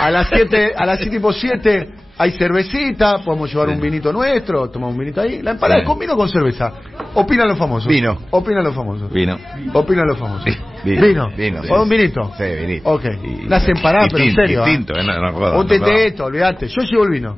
A las 7, a las 7 tipo 7 hay cervecita, podemos llevar Sí. un vinito nuestro, tomamos un vinito ahí. La empanada Sí. con vino o con cerveza. Opinan los famosos. Vino. Opinan los famosos. Vino. Opinan los famosos. Vino. Vino. Vino, O un vinito. Sí, vinito. Ok. Y- Las empanadas, pero en serio. ¿ah? distinto, eh, no, no Un no jodas. teteto, olvídate. Yo llevo el vino.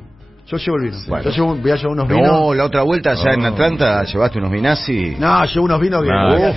Yo llevo el vino. Bueno. Yo llevo, voy a llevar unos No, vinos. la otra vuelta allá en No. Atlanta llevaste unos Minazzi. No, llevo unos vinos que. No.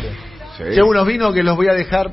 Sí. Llevo unos vinos que los voy a dejar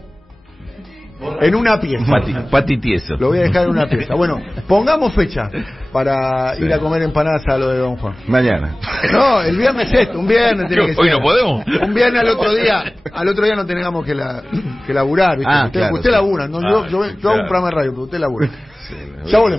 en una pieza. Pati, pati tieso. Lo voy a dejar en una pieza. Bueno, pongamos fecha para Sí. ir a comer empanadas a lo de Don Juan. Mañana. No, el viernes es, un viernes tiene que Hoy no podemos. Un viernes al otro día, al otro día no tengamos que, la, que laburar, ¿viste? Ah, usted claro, usted sí. labura, no, yo, Ah, yo, yo hago claro. un programa de radio, pero usted labura. Sí, Ya volvemos.